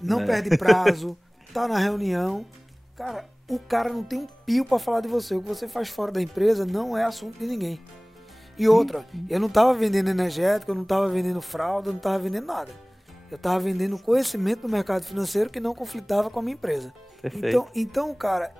não É. perde prazo, tá na reunião. Cara, o cara não tem um pio pra falar de você. O que você faz fora da empresa não é assunto de ninguém. E outra, eu não tava vendendo energético, eu não tava vendendo fralda, eu não tava vendendo nada. Eu tava vendendo conhecimento do mercado financeiro que não conflitava com a minha empresa. Perfeito. Então, então, cara,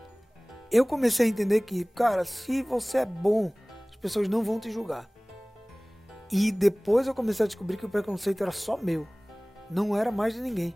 eu comecei a entender que, cara, se você é bom, as pessoas não vão te julgar. E depois eu comecei a descobrir que o preconceito era só meu, não era mais de ninguém.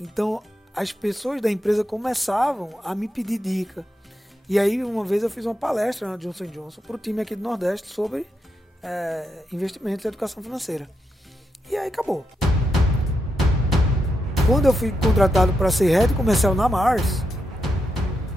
Então, as pessoas da empresa começavam a me pedir dica. E aí, uma vez eu fiz uma palestra na Johnson Johnson para o time aqui do Nordeste sobre é, investimentos e educação financeira. E aí acabou. Quando eu fui contratado para ser head comercial na Mars,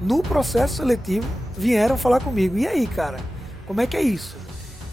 no processo seletivo vieram falar comigo. E aí, cara, como é que é isso?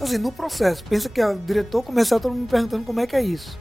Assim, no processo, pensa que o diretor comercial todo mundo me perguntando como é que é isso.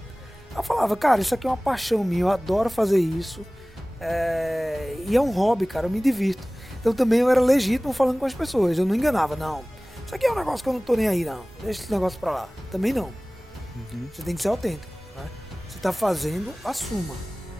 Eu falava, cara, isso aqui é uma paixão minha, eu adoro fazer isso. é, E é um hobby, cara, eu me divirto. Então também eu era legítimo falando com as pessoas, eu não enganava, não. Isso aqui é um negócio que eu não tô nem aí, não. Deixa esse negócio pra lá. Também não. Você tem que ser autêntico. Né? Você tá fazendo, assuma.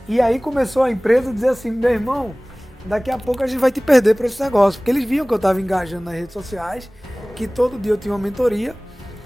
E aí começou a empresa a dizer assim, meu irmão, daqui a pouco a gente vai te perder para esse negócio. Porque eles viam que eu estava engajando nas redes sociais, que todo dia eu tinha uma mentoria.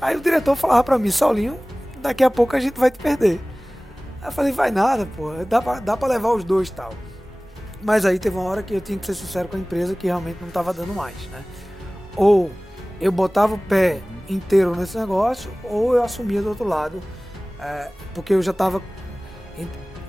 Aí o diretor falava para mim, Saulinho, daqui a pouco a gente vai te perder. Aí eu falei, vai nada, pô, dá pra, dá pra levar os dois tal. Mas aí teve uma hora que eu tinha que ser sincero com a empresa que realmente não estava dando mais, né? Ou eu botava o pé inteiro nesse negócio, ou eu assumia do outro lado, é, porque eu já estava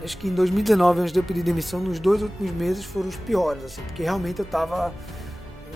acho que em 2019, antes de eu pedir demissão, nos dois últimos meses foram os piores, assim, porque realmente eu tava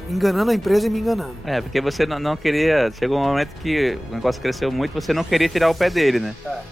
enganando a empresa e me enganando. É, porque você não, não queria. Chegou um momento que o negócio cresceu muito, você não queria tirar o pé dele, né? É.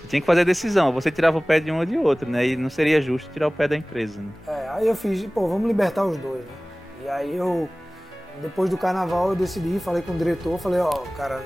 Você tinha que fazer a decisão, você tirava o pé de um ou de outro, né? E não seria justo tirar o pé da empresa, né? É, aí eu fiz, pô, vamos libertar os dois, né? E aí eu, depois do carnaval, eu decidi, falei com o diretor, falei, ó, cara,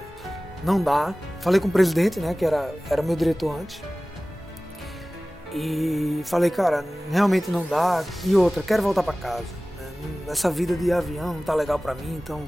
não dá. Falei com o presidente, né, que era, era meu diretor antes. E falei, cara, realmente não dá. E outra, quero voltar para casa. Né? Essa vida de avião não tá legal para mim, então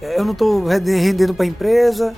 é, eu não tô rende- rendendo para a empresa.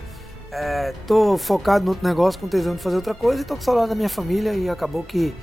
É, tô focado no outro negócio, com tesão de fazer outra coisa e tô com saudade da minha família e acabou que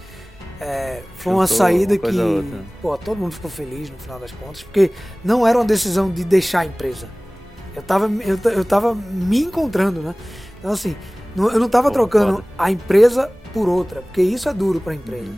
é, foi uma Juntou saída uma que outra. pô, todo mundo ficou feliz no final das contas, porque não era uma decisão de deixar a empresa. Eu tava, eu, eu tava me encontrando, né? Então assim, eu não tava Pô, trocando foda. a empresa por outra, porque isso é duro para a empresa. Uhum.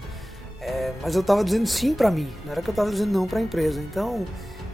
É, mas eu tava dizendo sim para mim, não era que eu tava dizendo não para a empresa. Então,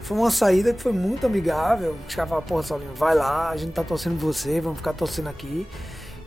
foi uma saída que foi muito amigável. Os caras falaram, porra, Saulinho, vai lá, a gente tá torcendo por você, vamos ficar torcendo aqui.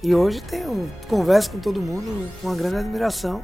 E hoje tenho conversa com todo mundo com uma grande admiração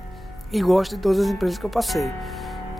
e gosto de todas as empresas que eu passei.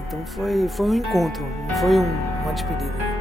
Então foi, foi um encontro, não foi um- uma despedida.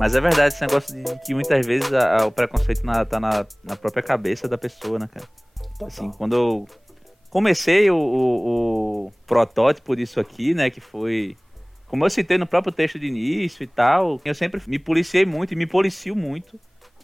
Mas é verdade esse negócio de que muitas vezes a- a- o preconceito na, tá na, na própria cabeça da pessoa, né, cara? Assim, quando eu comecei o, o- o protótipo disso aqui, né, que foi... Como eu citei no próprio texto de início e tal, eu sempre me policiei muito e me policio muito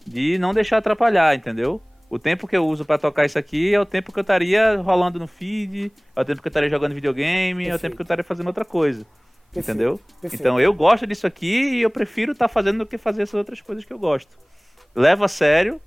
de não deixar atrapalhar, entendeu? O tempo que eu uso pra tocar isso aqui é o tempo que eu estaria rolando no feed, é o tempo que eu estaria jogando videogame, é o Perfeito. tempo que eu estaria fazendo outra coisa. Perfeito, Entendeu? perfeito. Então eu gosto disso aqui e eu prefiro estar fazendo do que fazer essas outras coisas que eu gosto. Levo a sério,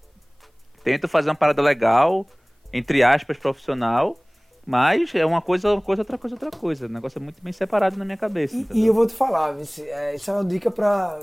tento fazer uma parada legal, entre aspas, profissional, mas é uma coisa, uma coisa, outra coisa, outra coisa. O negócio é muito bem separado na minha cabeça. E, e eu vou te falar, Vici, é, isso é uma dica pra,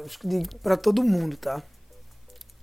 pra todo mundo, tá?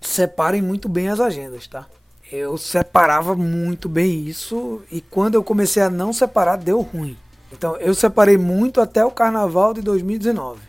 Separem muito bem as agendas, tá? Eu separava muito bem isso e quando eu comecei a não separar, deu ruim. Então eu separei muito até o carnaval de 2019.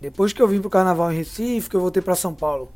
Depois que eu vim pro carnaval em Recife, que eu voltei para São Paulo,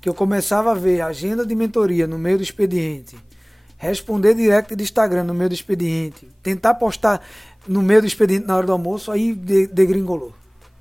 que eu começava a ver agenda de mentoria no meio do expediente, responder direct de Instagram no meio do expediente, tentar postar no meio do expediente na hora do almoço, aí de- degringolou.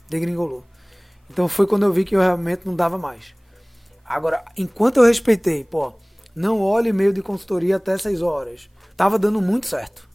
Degringolou. Então foi quando eu vi que eu realmente não dava mais. Agora, enquanto eu respeitei, pô, não olhe e-mail de consultoria até 6 horas, tava dando muito certo.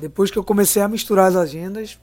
Depois que eu comecei a misturar as agendas,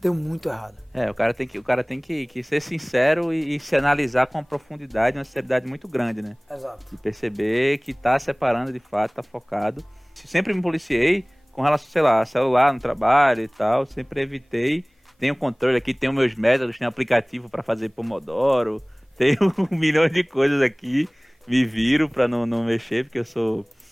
deu muito errado. É, o cara tem que, o cara tem que, que ser sincero e, e se analisar com uma profundidade, uma seriedade muito grande, né? Exato. E perceber que tá separando de fato, tá focado. Sempre me policiei com relação, sei lá, celular no trabalho e tal, sempre evitei. Tenho controle aqui, tenho meus métodos, tenho aplicativo para fazer Pomodoro, tenho um milhão de coisas aqui, me viro para não, não mexer, porque eu sou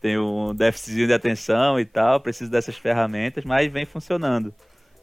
tenho um déficitzinho de atenção e tal, preciso dessas ferramentas, mas vem funcionando.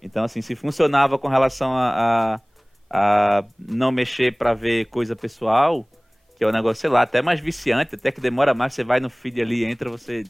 Então, assim, se funcionava com relação a, a, a não mexer para ver coisa pessoal, que é um negócio, sei lá, até mais viciante, até que demora mais, você vai no feed ali, entra, você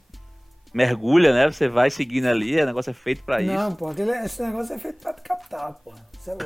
mergulha, né? Você vai seguindo ali, o negócio é feito para isso. Não, pô, aquele, esse negócio é feito pra te captar, pô.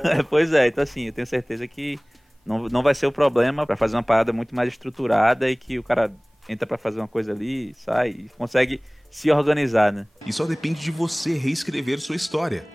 É, pois é, então assim, eu tenho certeza que não, não vai ser o problema para fazer uma parada muito mais estruturada e que o cara entra pra fazer uma coisa ali, sai, e consegue se organizar, né? E só depende de você reescrever sua história.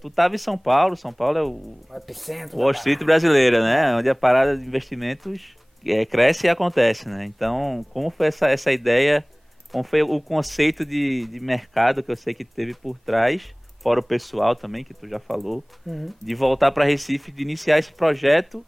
Tu tava em São Paulo, São Paulo é o O epicentro. Wall Street brasileira, né? Onde a parada de investimentos é, cresce e acontece, né? Então, como foi essa, essa ideia, como foi o conceito de, de mercado que eu sei que teve por trás, fora o pessoal também, que tu já falou, Uhum. de voltar para Recife, de iniciar esse projeto,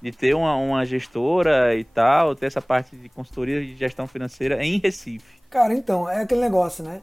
de ter uma, uma gestora e tal, ter essa parte de consultoria de gestão financeira em Recife. Cara, então, é aquele negócio, né?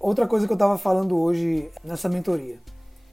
Outra coisa que eu tava falando hoje nessa mentoria.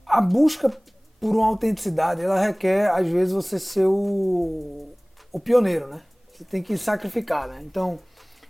A busca por uma autenticidade, ela requer, às vezes, você ser o, o pioneiro, né? Você tem que sacrificar, né? Então,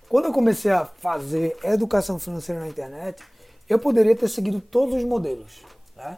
quando eu comecei a fazer educação financeira na internet, eu poderia ter seguido todos os modelos, né?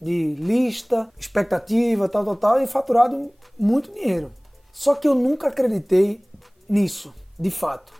De lista, expectativa, tal, tal, tal, e faturado muito dinheiro. Só que eu nunca acreditei nisso, de fato.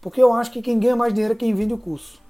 Porque eu acho que quem ganha mais dinheiro é quem vende o curso.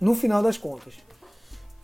No final das contas.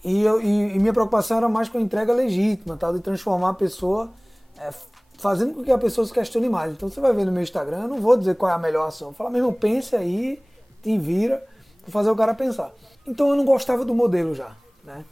E, eu, e, e minha preocupação era mais com a entrega legítima, tal, de transformar a pessoa, é, fazendo com que a pessoa se questione mais. Então você vai ver no meu Instagram, eu não vou dizer qual é a melhor ação. Meu irmão, pense aí, te vira, vou fazer o cara pensar. Então eu não gostava do modelo já, né?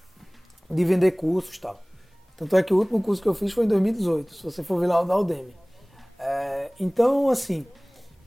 De vender cursos e tal. Tanto é que o último curso que eu fiz foi em 2018, se você for ver lá o da Udemy. É, então, assim,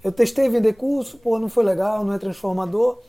eu testei vender curso, pô, não foi legal, não é transformador.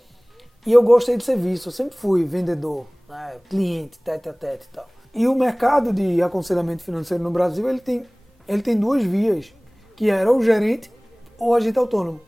E eu gostei de serviço, eu sempre fui vendedor, né, cliente, tete a tete e tal. E o mercado de aconselhamento financeiro no Brasil, ele tem, ele tem duas vias, que era o gerente ou o agente autônomo.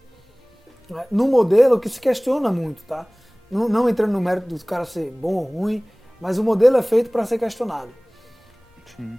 né? No modelo que se questiona muito, tá? Não, não entrando no mérito do cara ser bom ou ruim, mas o modelo é feito para ser questionado.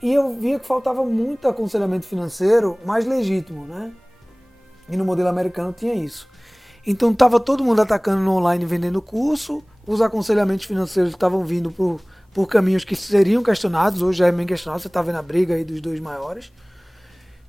E eu via que faltava muito aconselhamento financeiro mais legítimo, né? E no modelo americano tinha isso. Então estava todo mundo atacando no online vendendo curso, os aconselhamentos financeiros estavam vindo por, por caminhos que seriam questionados, hoje já é bem questionado, você está vendo a briga aí dos dois maiores.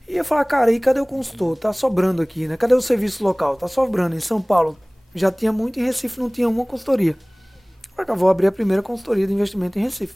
E eu falar, cara, e cadê o consultor? Tá sobrando aqui, né? Cadê o serviço local? Tá sobrando. Em São Paulo já tinha muito, em Recife não tinha uma consultoria. Falei, vou abrir a primeira consultoria de investimento em Recife.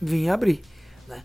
Vim abrir, né?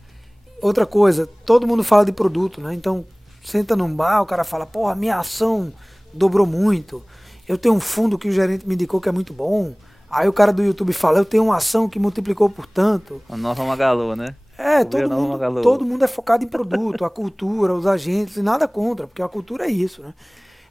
Outra coisa, todo mundo fala de produto, né? Então, senta num bar, o cara fala, porra, minha ação dobrou muito. Eu tenho um fundo que o gerente me indicou que é muito bom. Aí o cara do YouTube fala, eu tenho uma ação que multiplicou por tanto. A nova Magalu, né? É, todo mundo, todo mundo é focado em produto, a cultura, os agentes, e nada contra, porque a cultura é isso, né?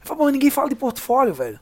Eu falo, mas ninguém fala de portfólio, velho.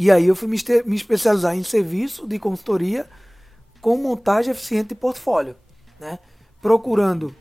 E aí eu fui me, especializar em serviço de consultoria com montagem eficiente de portfólio, né? Procurando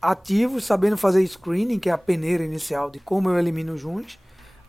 ativos, sabendo fazer screening, que é a peneira inicial de como eu elimino os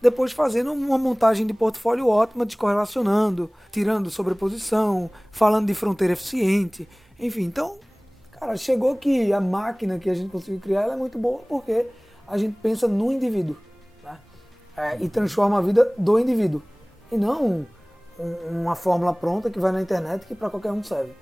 depois fazendo uma montagem de portfólio ótima, descorrelacionando, tirando sobreposição, falando de fronteira eficiente, enfim, então Cara, chegou que a máquina que a gente conseguiu criar é muito boa porque a gente pensa no indivíduo né? É, e transforma a vida do indivíduo e não um- um- uma fórmula pronta que vai na internet que para qualquer um serve.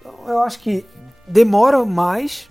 Então eu acho que demora mais,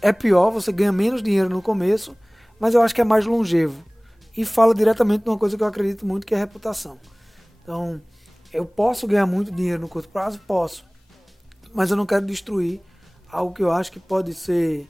é pior, você ganha menos dinheiro no começo, mas eu acho que é mais longevo e fala diretamente de uma coisa que eu acredito muito que é reputação. Então eu posso ganhar muito dinheiro no curto prazo, posso, mas eu não quero destruir algo que eu acho que pode ser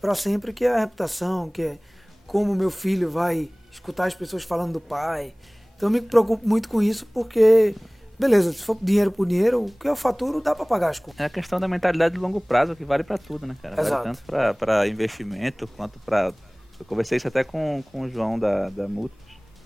para sempre, que é a reputação, que é como meu filho vai escutar as pessoas falando do pai. Então eu me preocupo muito com isso, porque, beleza, se for dinheiro por dinheiro, o que eu faturo dá para pagar as contas. É a questão da mentalidade de longo prazo que vale pra tudo, né, cara? Vale Exato. tanto pra investimento quanto pra. Eu conversei isso até com, com o João da, da Multis.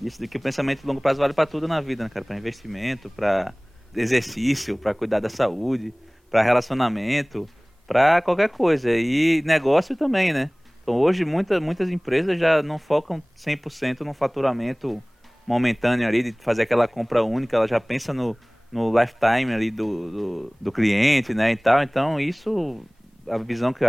Isso de que o pensamento de longo prazo vale pra tudo na vida, né, cara? Pra investimento, pra exercício, pra cuidar da saúde, pra relacionamento, pra qualquer coisa. E negócio também, né? Então hoje muita, muitas empresas já não focam 100% no faturamento momentâneo ali, de fazer aquela compra única, ela já pensa no, no lifetime ali do, do, do cliente, né, e tal. Então isso, a visão que eu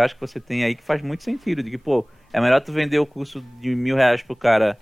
acho que você tem aí que faz muito sentido, de que, pô, é melhor tu vender o curso de mil reais pro cara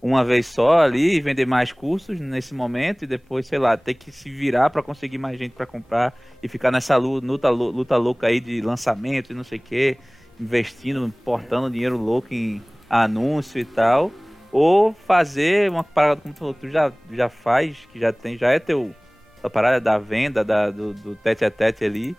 uma vez só ali e vender mais cursos nesse momento e depois, sei lá, ter que se virar para conseguir mais gente para comprar e ficar nessa lu- luta, lu- luta louca aí de lançamento e não sei o que, investindo, importando dinheiro louco em anúncio e tal, ou fazer uma parada como tu tu já, já faz, que já tem, já é teu a parada da venda, da, do, do tete a tete ali,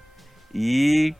e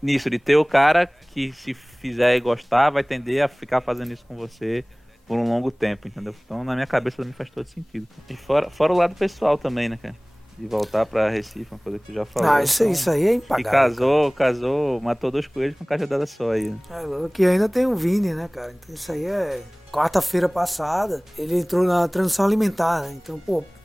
nisso, de ter o cara que se fizer e gostar, vai tender a ficar fazendo isso com você por um longo tempo, entendeu? Então na minha cabeça também faz todo sentido. E fora, fora o lado pessoal também, né, cara? De voltar pra Recife, uma coisa que tu já falou. Ah, isso, Então, isso aí é E impagável. casou, casou, matou dois coelhos com cajadada só aí. É louco. Que ainda tem o Vini, né, cara? Então isso aí é. Quarta-feira passada, ele entrou na transição alimentar, né? Então, pô,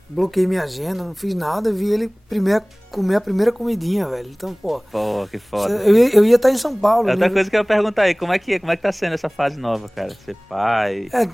bloqueei minha agenda, não fiz nada, vi ele primeiro, comer a primeira comidinha, velho. Então, pô. Pô, que foda. Eu ia, eu ia estar em São Paulo. É outra né? coisa que eu ia perguntar aí, como é que, como é que tá sendo essa fase nova, cara? Ser pai. É,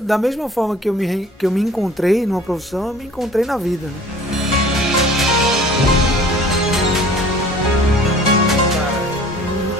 da mesma forma que eu, me, que eu me encontrei numa profissão, eu me encontrei na vida, né?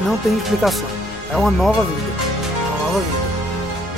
Não tem explicação. É uma nova vida. É uma nova vida.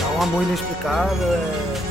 É um amor inexplicável. é-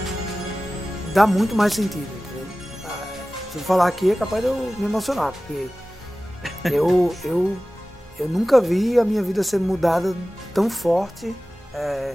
Dá muito mais sentido, entendeu? Ah, Se eu falar aqui é capaz de eu me emocionar, porque eu, eu, eu nunca vi a minha vida ser mudada tão forte é,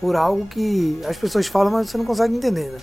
por algo que as pessoas falam, mas você não consegue entender, né?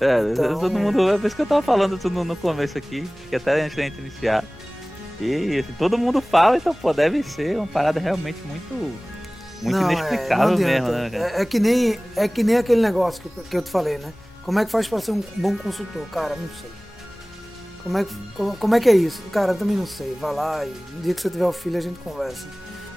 É, Então- todo mundo. É por isso que eu tava falando no, no começo aqui, que até antes da gente iniciar. E assim, todo mundo fala, então, pô, deve ser uma parada realmente muito. Muito Não, é, inexplicável adianta. mesmo, né, cara? É, é que nem, é que nem aquele negócio que, que eu te falei, né? Como é que faz pra ser um bom consultor? Cara, não sei. Como é, que, como, como é que é isso? Cara, eu também não sei. Vai lá e no dia que você tiver o filho a gente conversa.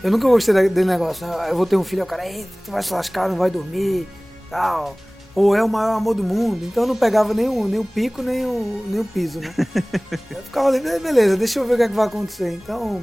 Eu nunca gostei desse negócio, né? Eu vou ter um filho, o cara, Ei, tu vai se lascar, não vai dormir, tal. Ou é o maior amor do mundo. Então eu não pegava nem o, nem o pico, nem o, nem o piso, né? eu ficava ali, "Eh, beleza, deixa eu ver o que, é que vai acontecer. Então,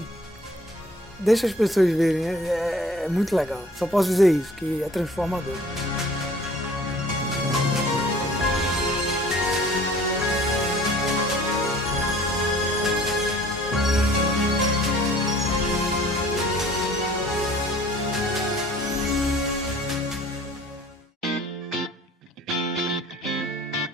deixa as pessoas verem. É, é- é muito legal. Só posso dizer isso, que é transformador.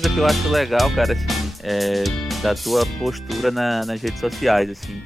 Coisa que eu acho legal, cara, assim, é da tua postura na- nas redes sociais, assim.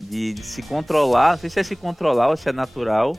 De, de se controlar, não sei se é se controlar ou se é natural,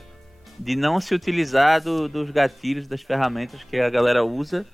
de não se utilizar do- dos gatilhos, das ferramentas que a galera usa.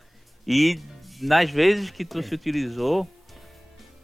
E nas vezes que tu se utilizou,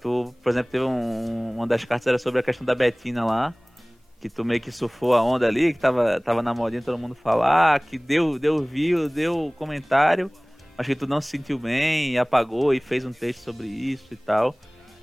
tu, por exemplo, teve um, uma das cartas era sobre a questão da Betina lá, que tu meio que surfou a onda ali, que tava, tava na modinha todo mundo falar, que deu, deu view, deu comentário, mas que tu não se sentiu bem e apagou e fez um texto sobre isso e tal.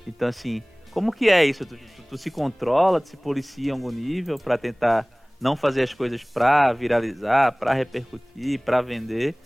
Então, assim, como que é isso? Tu, tu- tu se controla, tu se policia em algum nível pra tentar não fazer as coisas pra viralizar, pra repercutir, pra vender?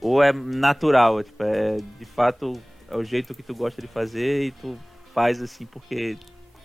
Ou é natural, é, tipo, é de fato é o jeito que tu gosta de fazer e tu faz assim porque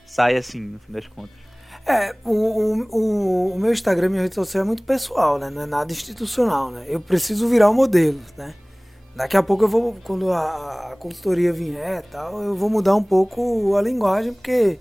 sai assim, no fim das contas. É, o, o, o, meu Instagram, minha rede social é muito pessoal, né? Não é nada institucional, né? Eu preciso virar o modelo, né? Daqui a pouco eu vou, quando a, a consultoria vier e tal, eu vou mudar um pouco a linguagem, porque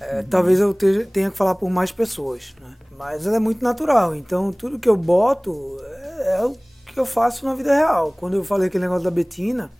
é, talvez eu teja- tenha que falar por mais pessoas, né? Mas ela é muito natural, então tudo que eu boto é, é o que eu faço na vida real. Quando eu falei aquele negócio da Betina,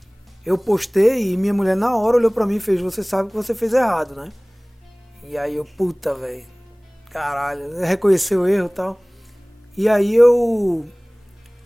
eu postei e minha mulher na hora olhou pra mim e fez, você sabe que você fez errado, né? E aí eu, puta, velho. Caralho, reconheceu o erro e tal. E aí eu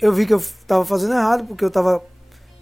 eu vi que eu tava fazendo errado, porque eu tava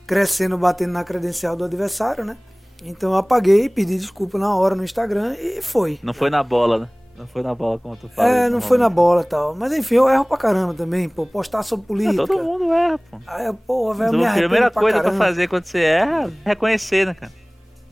crescendo, batendo na credencial do adversário, né? Então eu apaguei, pedi desculpa na hora no Instagram e foi. Não foi na bola, né? Não foi na bola como tu fala. É, não foi na bola e tal. Mas enfim, eu erro pra caramba também, pô. Postar sobre Ah, política. todo mundo erra, pô. Aí pô, velho, me a primeira pra coisa pra caramba. fazer quando você erra é reconhecer, né, cara?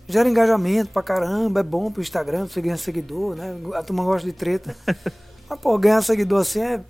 Gera engajamento pra caramba, é bom pro Instagram, você ganha seguidor, né? A turma gosta de treta. Mas, pô, ganhar seguidor assim é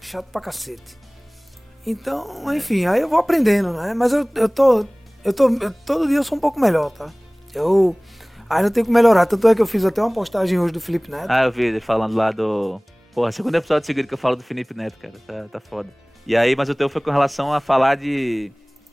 chato pra cacete. Então, enfim, aí eu vou aprendendo, né? Mas eu, eu tô. Eu tô. eu- todo dia eu sou um pouco melhor, tá? Eu ainda tenho que melhorar. Tanto é que eu fiz até uma postagem hoje do Felipe Neto. Ah, eu vi ele falando lá do. Porra, segundo episódio seguido que eu falo do Felipe Neto, cara. Tá, tá foda. E aí, mas o teu foi com relação a falar de.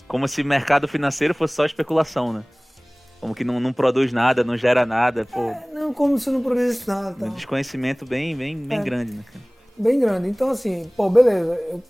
Como se mercado financeiro fosse só especulação, né? Como que não, não produz nada, não gera nada. Pô, É, não, como se não produzisse nada. Tá? um desconhecimento bem, bem, bem É. grande, né, cara? Bem grande. Então, assim, pô, beleza. eu-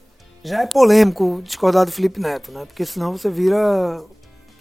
já é polêmico discordar do Felipe Neto, né? Porque senão você vira,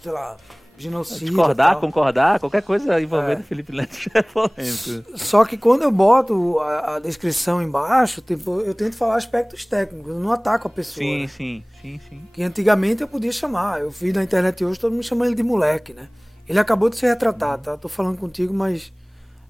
sei lá, genocídio. Discordar, concordar, qualquer coisa envolvendo É. o Felipe Neto já é polêmico. Só que quando eu boto a, a descrição embaixo, tipo, eu tento falar aspectos técnicos, eu não ataco a pessoa. Sim, né? sim, sim, sim. Que antigamente eu podia chamar. Eu vi na internet hoje, todo mundo chama ele de moleque, né? Ele acabou de se retratar, tá? Tô falando contigo, mas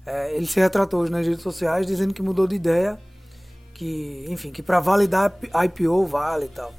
É, ele se retratou hoje nas redes sociais dizendo que mudou de ideia, que, enfim, que para validar a IPO vale e tal.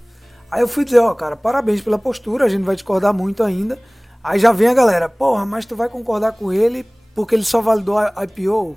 Aí eu fui dizer, ó, cara, parabéns pela postura, a gente vai discordar muito ainda. Aí já vem a galera, porra, mas tu vai concordar com ele porque ele só validou a IPO?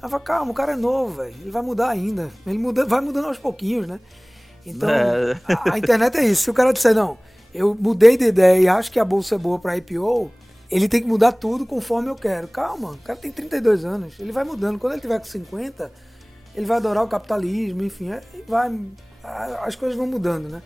Aí eu calma, o cara é novo, velho, ele vai mudar ainda. Ele muda, vai mudando aos pouquinhos, né? Então, É. a, a internet é isso. Se o cara disser, não, eu mudei de ideia e acho que a bolsa é boa para IPO, ele tem que mudar tudo conforme eu quero. Calma, o cara tem 32 anos, ele vai mudando. Quando ele tiver com 50, ele vai adorar o capitalismo, enfim, aí vai, as coisas vão mudando, né?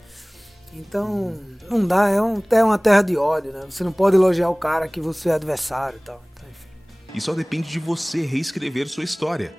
Então, não dá, é, um, é uma terra de ódio, né? Você não pode elogiar o cara que você é adversário e tal. Então, enfim. E só depende de você reescrever sua história.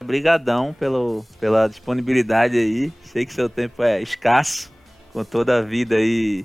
Obrigadão pelo, pela disponibilidade aí. Sei que seu tempo é escasso, com toda a vida aí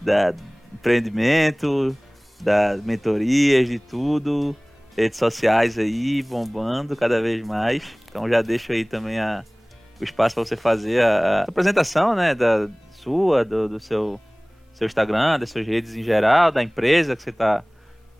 da empreendimento, das mentorias, de tudo. Redes sociais aí bombando cada vez mais. Então já deixo aí também a, o espaço para você fazer a, a apresentação, né, da sua, do, do seu, seu Instagram, das suas redes em geral, da empresa que você está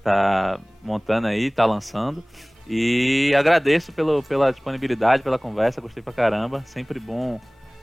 tá montando aí, tá lançando. E agradeço pelo, pela disponibilidade, pela conversa, gostei pra caramba. Sempre bom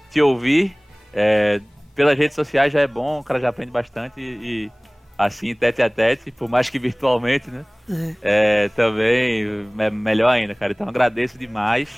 te ouvir. É, pelas redes sociais já é bom, o cara já aprende bastante e, e assim, tete a tete, por mais que virtualmente, né? É, também é melhor ainda, cara. Então agradeço demais.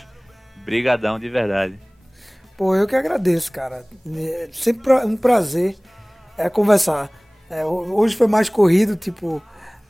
Brigadão de verdade. Pô, eu que agradeço, cara. É sempre um prazer é, conversar. É, ho- hoje foi mais corrido, tipo.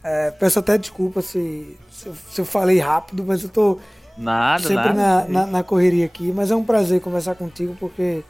é, peço até desculpa se, se, eu, se eu falei rápido, mas eu tô Nada, sempre nada. na, na, na correria aqui. Mas é um prazer conversar contigo, porque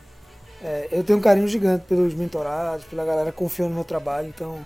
é, eu tenho um carinho gigante pelos mentorados, pela galera confiando no meu trabalho. Então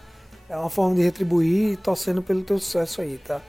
é uma forma de retribuir e torcendo pelo teu sucesso aí, tá?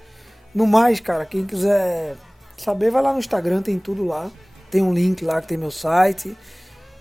No mais, cara, quem quiser saber, vai lá no Instagram, tem tudo lá. Tem um link lá que tem meu site.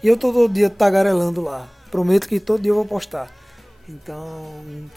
E eu tô todo dia tagarelando lá. Prometo que todo dia eu vou postar. Então,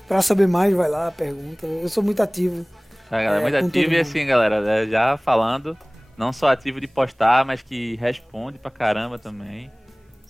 pra saber mais, vai lá, pergunta. Eu sou muito ativo. A galera É, muito ativo e assim, galera, né, já falando, não só ativo de postar, mas que responde pra caramba também.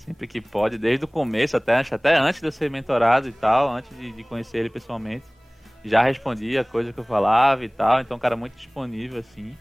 Sempre que pode, desde o começo, até, até antes de eu ser mentorado e tal, antes de, de conhecer ele pessoalmente. Já respondia a coisa que eu falava e tal, então um cara muito disponível, assim.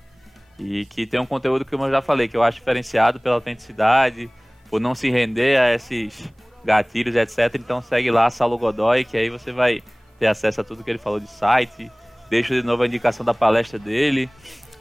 E que tem um conteúdo que eu já falei, que eu acho diferenciado pela autenticidade, por não se render a esses gatilhos, etc. Então segue lá, Saulo Godoy, que aí você vai ter acesso a tudo que ele falou de site. Deixo de novo a indicação da palestra dele.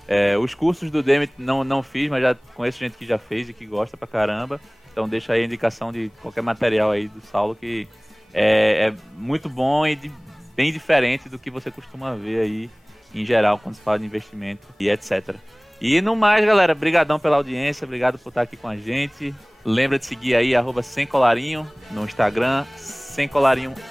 É, os cursos do Demit não, não fiz, mas já conheço gente que já fez e que gosta pra caramba. Então deixa aí a indicação de qualquer material aí do Saulo que é, é muito bom e de- bem diferente do que você costuma ver aí em geral quando se fala de investimento e etc. E no mais, galera, brigadão pela audiência, obrigado por estar aqui com a gente. Lembra de seguir aí, arroba sem colarinho no Instagram, sem colarinho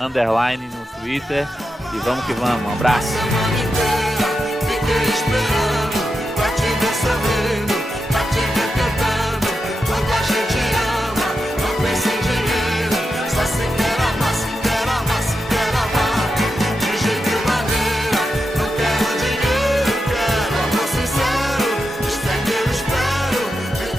underline no Twitter. E vamos que vamos, um abraço.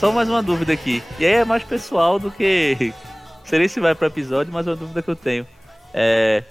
Só mais uma dúvida aqui. E aí é mais pessoal do que. Não sei se vai pro episódio, mas é uma dúvida que eu tenho. É.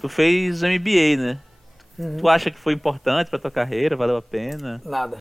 Tu fez MBA, né? Tu acha que foi importante pra tua carreira? Valeu a pena? Nada.